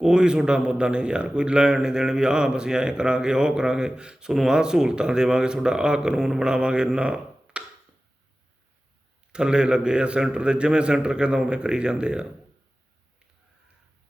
ਕੋਈ ਤੁਹਾਡਾ ਮੁੱਦਾ ਨਹੀਂ ਯਾਰ, ਕੋਈ ਲੈਣ ਨਹੀਂ ਦੇਣ ਵੀ ਆਹ ਅਸੀਂ ਐਂ ਕਰਾਂਗੇ, ਉਹ ਕਰਾਂਗੇ, ਤੁਹਾਨੂੰ ਆਹ ਸਹੂਲਤਾਂ ਦੇਵਾਂਗੇ, ਤੁਹਾਡਾ ਆਹ ਕਾਨੂੰਨ ਬਣਾਵਾਂਗੇ ਨਾ ਥੱਲੇ ਲੱਗੇ ਆ ਸੈਂਟਰ ਦੇ, ਜਿਵੇਂ ਸੈਂਟਰ ਕਹਿੰਦਾ ਉਵੇਂ ਕਰੀ ਜਾਂਦੇ ਆ।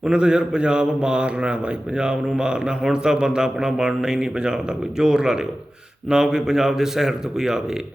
ਉਹਨਾਂ ਤਾਂ ਯਾਰ ਪੰਜਾਬ ਮਾਰਨਾ ਬਾਈ, ਪੰਜਾਬ ਨੂੰ ਮਾਰਨਾ, ਹੁਣ ਤਾਂ ਬੰਦਾ ਆਪਣਾ ਬਣਨਾ ਹੀ ਨਹੀਂ ਪੰਜਾਬ ਦਾ, ਕੋਈ ਜ਼ੋਰ ਲਾ ਲਿਓ। ਨਾ ਕੋਈ ਪੰਜਾਬ ਦੇ ਸ਼ਹਿਰ ਤੋਂ ਕੋਈ ਆਵੇ।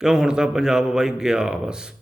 ਕਿਉਂ ਹੁਣ ਤਾਂ ਪੰਜਾਬ ਬਾਈ ਗਿਆ ਬਸ।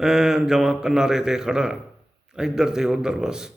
ਐ ਜਮਾ ਕਿਨਾਰੇ ਤੇ ਖੜਾ ਇੱਧਰ ਤੇ ਉੱਧਰ ਬਸ।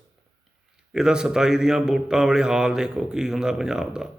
ਇਹਦਾ 27 ਦੀਆਂ ਵੋਟਾਂ ਵਾਲੇ ਹਾਲ ਦੇਖੋ ਕੀ ਹੁੰਦਾ ਪੰਜਾਬ ਦਾ।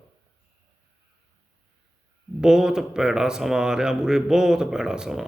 ਬਹੁਤ ਪੈੜਾ ਸਮਾਂ ਆ ਰਿਹਾ ਮੂਰੇ, ਬਹੁਤ ਪੈੜਾ ਸਮਾਂ।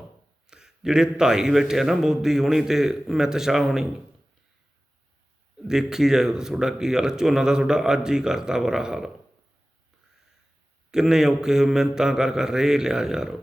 ਜਿਹੜੇ ਧਾਈ ਬੈਠੇ ਆ ਨਾ ਮੋਦੀ ਹੋਣੀ ਤੇ ਅਮਿਤ ਸ਼ਾਹ ਹੋਣੀ, ਦੇਖੀ ਜਾਇਓ ਤੁਹਾਡਾ ਕੀ ਹਾਲ ਝੋਨਾ ਦਾ ਤੁਹਾਡਾ ਅੱਜ ਹੀ ਕਰਤਾ ਬੁਰਾ ਹਾਲ। ਕਿੰਨੇ ਔਖੇ ਮਿਹਨਤਾਂ ਕਰ ਕਰ ਰਹੇ ਲਿਆ ਯਾਰ।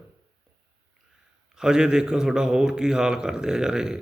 ਹਜੇ ਦੇਖੋ ਤੁਹਾਡਾ ਹੋਰ ਕੀ ਹਾਲ ਕਰਦੇ ਆ ਯਾਰ ਇਹ।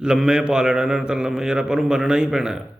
ਲੰਮੇ ਪਾ ਲੈਣਾ ਇਹਨਾਂ ਨੇ ਤਾਂ ਲੰਮੇ, ਯਾਰ ਆਪਾਂ ਨੂੰ ਮੰਨਣਾ ਹੀ ਪੈਣਾ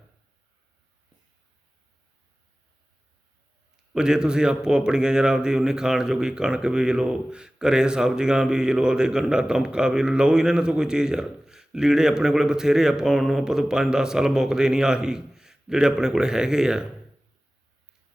ਉਹ ਜੇ ਤੁਸੀਂ ਆਪੋ ਆਪਣੀਆਂ ਜਰਾ ਆਪਦੀ ਉਹਨੇ ਖਾਣ ਜੋਗੀ ਕਣਕ ਬੀਜ ਲਓ, ਘਰੇ ਸਬਜ਼ੀਆਂ ਬੀਜ ਲਓ, ਆਪਦੇ ਗੰਡਾ ਤੰਬਕਾ ਬੀਜ ਲਓ ਹੀ ਇਹਨਾਂ ਤੋਂ ਕੋਈ ਚੀਜ਼ ਯਾਰ। ਲੀੜੇ ਆਪਣੇ ਕੋਲੇ ਬਥੇਰੇ ਆਪਾਂ ਪਾਉਣ ਨੂੰ, ਆਪਾਂ ਤੋਂ 5-10 ਸਾਲ ਮੁੱਕਦੇ ਨਹੀਂ ਆਹੀ, ਜਿਹੜੇ ਆਪਣੇ ਕੋਲੇ ਹੈਗੇ ਆ।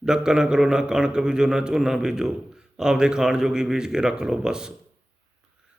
ਡੱਕਾ ਨਾ ਕਰੋ, ਨਾ ਕਣਕ ਬੀਜੋ, ਨਾ ਝੋਨਾ ਬੀਜੋ, ਆਪਦੇ ਖਾਣ ਜੋਗੀ ਬੀਜ ਕੇ ਰੱਖ ਲਓ ਬਸ।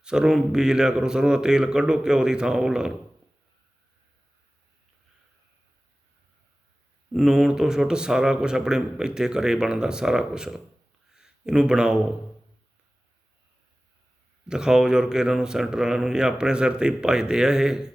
ਸਰੋਂ ਬੀਜ ਲਿਆ ਕਰੋ, ਸਰੋਂ ਦਾ ਤੇਲ ਕੱਢੋ, ਘਿਓ ਦੀ ਥਾਂ ਉਹ ਲਾ ਲਓ। ਨੂਣ ਤੋਂ ਛੁੱਟ ਸਾਰਾ ਕੁਝ ਆਪਣੇ ਇੱਥੇ ਘਰੇ ਬਣਦਾ, ਸਾਰਾ ਕੁਝ ਇਹਨੂੰ ਬਣਾਓ। ਦਿਖਾਓ ਜੁਰ ਕੇ ਇਹਨਾਂ ਨੂੰ, ਸੈਂਟਰ ਵਾਲਿਆਂ ਨੂੰ ਜੇ ਆਪਣੇ ਸਿਰ ਤੇ ਹੀ ਭਜਦੇ ਆ ਇਹ।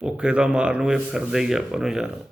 ਭੁੱਖੇ ਦਾ ਮਾਰ ਨੂੰ ਇਹ ਫਿਰਦੇ ਹੀ ਆਪਾਂ ਨੂੰ ਯਾਰ।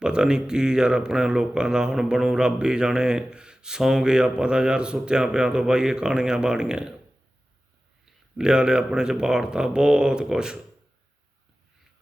ਪਤਾ ਨਹੀਂ ਕੀ ਯਾਰ ਆਪਣੇ ਲੋਕਾਂ ਦਾ ਹੁਣ ਬਣੂ, ਰੱਬ ਹੀ ਜਾਣੇ। ਸੌਂਗੇ ਆਪਾਂ ਤਾਂ ਯਾਰ ਸੁੱਤਿਆਂ ਪਿਆਂ ਤੋਂ ਬਾਈ ਇਹ ਕਹਾਣੀਆਂ ਬਾਣੀਆਂ। ਲਿਆ ਲਿਆ ਆਪਣੇ ਚ ਬਾੜਤਾ ਬਹੁਤ ਕੁਛ।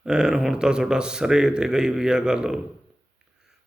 ਐਨ ਹੁਣ ਤਾਂ ਤੁਹਾਡਾ ਸਰੇ ਤੇ ਗਈ ਵੀ ਆ ਗੱਲ।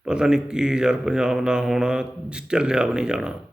ਪਤਾ ਨਹੀਂ ਕੀ ਯਾਰ ਪੰਜਾਬ ਨਾ ਹੋਣਾ ਝੱਲਿਆ ਵੀ ਨਹੀਂ ਜਾਣਾ।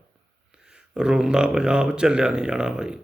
ਰੋਂਦਾ ਪੰਜਾਬ, ਝੱਲਿਆ ਨਹੀਂ ਜਾਣਾ ਬਾਈ।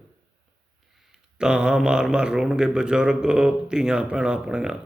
ਤਾਂ ਹਾਂ ਮਾਰ ਮਾਰ ਰੋਣਗੇ ਬਜ਼ੁਰਗ, ਧੀਆਂ ਭੈਣਾਂ ਆਪਣੀਆਂ।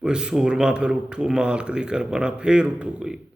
ਕੋਈ ਸੂਰਮਾ ਫਿਰ ਉੱਠੂ, ਮਾਲਕ ਦੀ ਕਿਰਪਾ ਨਾਲ ਫੇਰ ਉੱਠੂ ਕੋਈ।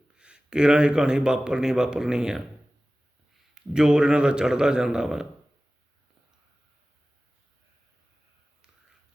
ਕਿਰਾਂ ਇਹ ਕਹਾਣੀ ਵਾਪਰਨੀ ਵਾਪਰਨੀ ਹੈ ਜੋਰ ਇਹਨਾਂ ਦਾ ਚੜਦਾ ਜਾਂਦਾ ਵਾ।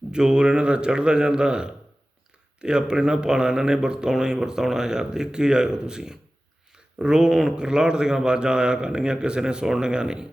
ਜੋਰ ਇਹਨਾਂ ਦਾ ਚੜਦਾ ਜਾਂਦਾ ਤੇ ਆਪਣੇ ਨਾਲ ਪਾਣਾ ਇਹਨਾਂ ਨੇ ਵਰਤਾਉਣਾ ਹੀ ਵਰਤਾਉਣਾ ਯਾਰ ਦੇਖੀ ਜਾਇਓ ਤੁਸੀਂ। ਰੋਣ ਕਰਲਾਟ ਦੀਆਂ ਆਵਾਜ਼ਾਂ ਆਇਆ ਕਰਨਗੀਆਂ, ਕਿਸੇ ਨੇ ਸੁਣਨੀਆਂ ਨਹੀਂ।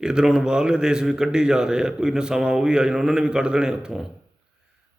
ਇਧਰ ਬਾਹਰਲੇ ਦੇਸ਼ ਵੀ ਕੱਢੀ ਜਾ ਰਹੇ ਆ, ਕੋਈ ਨਾ ਉਹ ਵੀ ਆ ਜਾਣਾ, ਉਹਨਾਂ ਨੇ ਵੀ ਕੱਢ ਦੇਣੇ ਉੱਥੋਂ।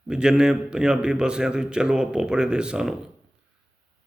ਵੀ ਜਿੰਨੇ ਪੰਜਾਬੀ ਬਸਿਆਂ ਤੁਸੀਂ ਚਲੋ ਆਪੋ ਆਪਣੇ ਦੇਸ਼ਾਂ ਨੂੰ,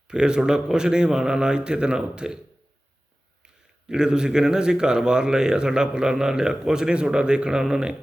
ਫੇਰ ਤੁਹਾਡਾ ਕੁਛ ਨਹੀਂ ਬਾਣਾ ਨਾ ਇੱਥੇ ਤੇ ਨਾ ਉੱਥੇ। ਜਿਹੜੇ ਤੁਸੀਂ ਕਹਿੰਦੇ ਨਾ ਅਸੀਂ ਘਰ-ਬਾਰ ਲਏ ਆ, ਸਾਡਾ ਫਲਾਨਾ ਲਿਆ, ਕੁਛ ਨਹੀਂ ਤੁਹਾਡਾ ਦੇਖਣਾ ਉਹਨਾਂ ਨੇ।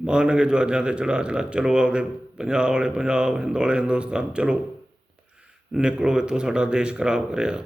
ਮਾਨਗੇ ਜਵਾਜਾਂ ਤੇ ਚੜਾ ਚੜਾ, ਚਲੋ ਆਪਦੇ ਪੰਜਾਬ ਵਾਲੇ, ਪੰਜਾਬ ਹਿੰਦ ਵਾਲੇ ਹਿੰਦੁਸਤਾਨ, ਚਲੋ। ਨਿਕਲੋ ਇੱਥੋਂ, ਸਾਡਾ ਦੇਸ਼ ਖਰਾਬ ਕਰਿਆ।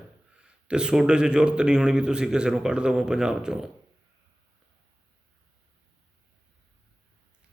ਤੇ ਸੋਡੇ 'ਚ ਜ਼ਰੂਰਤ ਨਹੀਂ ਹੋਣੀ ਵੀ ਤੁਸੀਂ ਕਿਸੇ ਨੂੰ ਕੱਢ ਦਵੋ ਪੰਜਾਬ 'ਚੋਂ।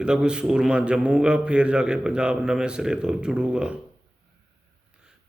ਇਹਦਾ ਕੋਈ ਸੂਰਮਾ ਜੰਮੂਗਾ, ਫੇਰ ਜਾ ਕੇ ਪੰਜਾਬ ਨਵੇਂ ਸਿਰੇ ਤੋਂ ਜੁੜੂਗਾ।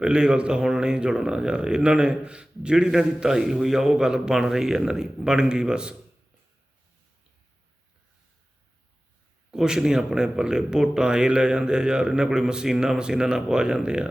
ਪਹਿਲੀ ਗੱਲ ਤਾਂ ਹੁਣ ਨਹੀਂ ਜੁੜਨਾ ਯਾਰ, ਇਹਨਾਂ ਨੇ ਜਿਹੜੀ ਇਹਨਾਂ ਦੀ ਧਾਈ ਹੋਈ ਆ, ਉਹ ਗੱਲ ਬਣ ਰਹੀ ਹੈ ਇਹਨਾਂ ਦੀ, ਬਣ ਗਈ ਬਸ। ਕੁਛ ਨਹੀਂ ਆਪਣੇ ਪੱਲੇ, ਵੋਟਾਂ ਇਹ ਲੈ ਜਾਂਦੇ ਆ ਯਾਰ, ਇਹਨਾਂ ਕੋਲੇ ਮਸ਼ੀਨਾਂ ਮਸ਼ੀਨਾਂ ਨਾਲ ਪਵਾ ਜਾਂਦੇ ਆ।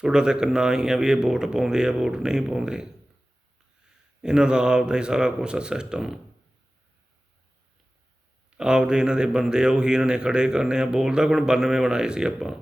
ਤੁਹਾਡਾ ਤਾਂ ਇੱਕ ਹੀ ਆ ਵੀ ਇਹ ਵੋਟ ਪਾਉਂਦੇ ਆ, ਵੋਟ ਨਹੀਂ ਪਾਉਂਦੇ। ਇਹਨਾਂ ਦਾ ਆਪ ਦਾ ਹੀ ਸਾਰਾ ਕੁਛ ਸਿਸਟਮ ਆਪਦੇ ਇਹਨਾਂ ਦੇ ਬੰਦੇ ਆ, ਉਹੀ ਇਹਨਾਂ ਨੇ ਖੜੇ ਕਰਨੇ ਆ। ਬੋਲਦਾ ਕੋਣ? 92 ਬਣਾਏ ਸੀ ਆਪਾਂ।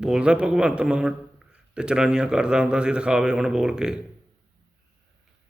ਬੋਲਦਾ ਭਗਵੰਤ ਮਾਨ। ਤੇ ਚਰਾਈਆਂ ਕਰਦਾ ਹੁੰਦਾ ਸੀ, ਦਿਖਾਵੇ ਹੁਣ ਬੋਲ ਕੇ।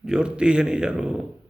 ਜੁਰਤੀ ਹੈ ਨਹੀਂ ਯਾਰ ਉਹ।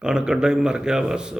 ਕਣ ਕੱਢਾ ਹੀ ਮਰ ਗਿਆ ਬਸ।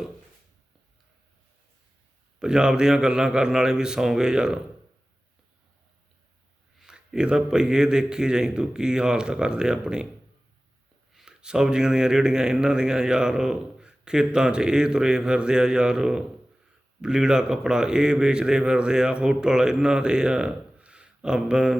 ਪੰਜਾਬ ਦੀਆਂ ਗੱਲਾਂ ਕਰਨ ਵਾਲੇ ਵੀ ਸੌਂ ਗਏ ਯਾਰ। ਇਹ ਤਾਂ ਪਈਏ ਦੇਖੀ ਜਾਈ ਤੂੰ ਕੀ ਹਾਲਤ ਕਰਦੇ ਆਪਣੀ। ਸਬਜ਼ੀਆਂ ਦੀਆਂ ਰੇੜੀਆਂ ਇਹਨਾਂ ਦੀਆਂ ਯਾਰ। ਖੇਤਾਂ 'ਚ ਇਹ ਤੁਰੇ ਫਿਰਦੇ ਆ ਯਾਰ। ਲੀੜਾ ਕਪੜਾ ਇਹ ਵੇਚਦੇ ਫਿਰਦੇ ਆ, ਹੋਟਲ ਇਹਨਾਂ ਦੇ ਆ।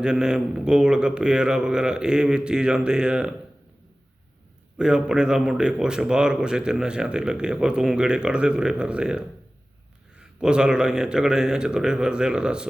ਜਿੰਨੇ ਗੋਲ ਗੱਪੇਰਾ ਵਗੈਰਾ ਇਹ ਵੇਚੀ ਜਾਂਦੇ ਆ ਵੀ ਆਪਣੇ ਤਾਂ ਮੁੰਡੇ ਕੁਛ ਬਾਹਰ ਕੁਛ ਇੱਥੇ ਨਸ਼ਿਆਂ ਤੇ ਲੱਗੇ ਆ ਕੋਈ ਤੂੰ ਗੇੜੇ ਕੱਢਦੇ ਤੁਰੇ ਫਿਰਦੇ ਆ। ਕੋਸਾ ਲੜਾਈਆਂ ਝਗੜੇ 'ਚ ਤੁਰੇ ਫਿਰਦੇ ਲੈ ਦੱਸ।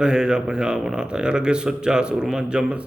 ਇਹ ਜਿਹਾ ਪੰਜਾਬ ਬਣਾਤਾ ਯਾਰ ਅੱਗੇ ਸੁੱਚਾ ਸੂਰਮਾ ਜੰਮ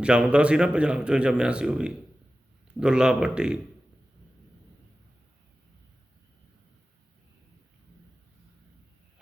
ਜੰਮਦਾ ਸੀ ਨਾ ਪੰਜਾਬ ਚੋਂ ਹੀ ਜੰਮਿਆ ਸੀ ਉਹ ਵੀ। ਦੁੱਲਾ ਪੱਟੀ।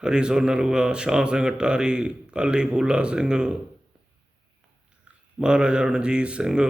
ਹਰੀ ਸੋ ਨਰੂਆ ਸ਼ਾਹ ਸਿੰਘ ਟਾਰੀ ਕਾਲੀ ਫੂਲਾ ਸਿੰਘ, ਮਹਾਰਾਜਾ ਰਣਜੀਤ ਸਿੰਘ।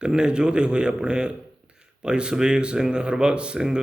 ਕਿੰਨੇ ਯੋਧੇ ਹੋਏ ਆਪਣੇ? ਭਾਈ ਸਵੇਗ ਸਿੰਘ, ਹਰਬਖਸ਼ ਸਿੰਘ।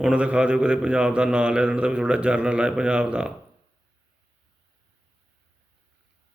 ਹੁਣ ਦਿਖਾ ਦਿਓ ਕਦੇ ਪੰਜਾਬ ਦਾ ਨਾਂ ਲੈ ਲੈਣ ਦਾ ਵੀ ਤੁਹਾਡਾ ਜਰਨਲ ਹੈ ਪੰਜਾਬ ਦਾ।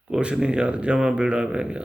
ਕੁਛ ਨਹੀਂ ਯਾਰ, ਜਮਾਂ ਬੇੜਾ ਪੈ ਗਿਆ।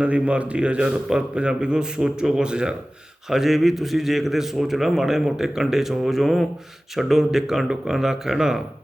ਚਲੋ ਦੀ ਮਰਜ਼ੀ ਹੈ ਯਾਰ ਪਰ ਪੰਜਾਬੀ ਕੋ ਸੋਚੋ ਕੁਛ ਯਾਰ ਹਜੇ ਵੀ ਤੁਸੀਂ ਜੇ ਕਿਤੇ ਸੋਚ ਲਾ ਮਾੜੇ ਮੋਟੇ ਕੰਡੇ 'ਚ ਹੋ ਜਾਓ, ਛੱਡੋ ਡਿੱਕਾਂ ਡੁੱਕਾਂ ਦਾ ਖਹਿੜਾ।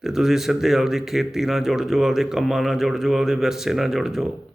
ਤੇ ਤੁਸੀਂ ਸਿੱਧੇ ਆਪਦੀ ਖੇਤੀ ਨਾਲ ਜੁੜ ਜਾਓ, ਆਪਦੇ ਕੰਮਾਂ ਨਾਲ ਜੁੜ ਜਾਓ, ਆਪਦੇ ਵਿਰਸੇ ਨਾਲ ਜੁੜ ਜਾਓ।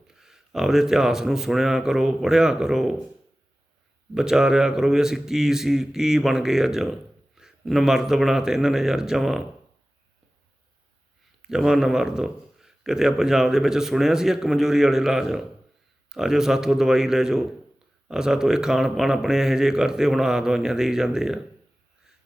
ਆਪਦੇ ਇਤਿਹਾਸ ਨੂੰ ਸੁਣਿਆ ਕਰੋ, ਪੜ੍ਹਿਆ ਕਰੋ, ਵਿਚਾਰਿਆ ਕਰੋ ਵੀ ਅਸੀਂ ਕੀ ਸੀ, ਕੀ ਬਣ ਗਏ ਅੱਜ। ਨਮਰਦ ਬਣਾਤੇ ਇਹਨਾਂ ਨੇ ਯਾਰ ਜਮਾਂ ਜਮਾਂ ਨਮਰਦ। ਕਿਤੇ ਆ ਪੰਜਾਬ ਦੇ ਵਿੱਚ ਸੁਣਿਆ ਸੀ ਇੱਕ ਮਨਜ਼ੂਰੀ ਵਾਲੇ ਇਲਾਜ? ਆ ਆਜੋ ਸਾਥੋਂ ਦਵਾਈ ਲੈ ਜਾਓ। ਆ ਸਾਥੋਂ ਇਹ ਖਾਣ ਪਾਣ ਆਪਣੇ ਇਹੋ ਜਿਹੇ ਕਰਤੇ, ਹੁਣ ਆ ਦਵਾਈਆਂ ਦੇਈ ਜਾਂਦੇ ਆ।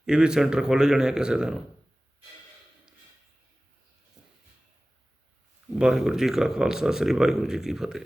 ਇਹ ਵੀ ਸੈਂਟਰ ਖੋਲ੍ਹ ਜਾਣੇ ਆ ਕਿਸੇ ਦਿਨ। ਵਾਹਿਗੁਰੂ ਜੀ ਕਾ ਖਾਲਸਾ, ਸ੍ਰੀ ਵਾਹਿਗੁਰੂ ਜੀ ਕੀ ਫਤਿਹ।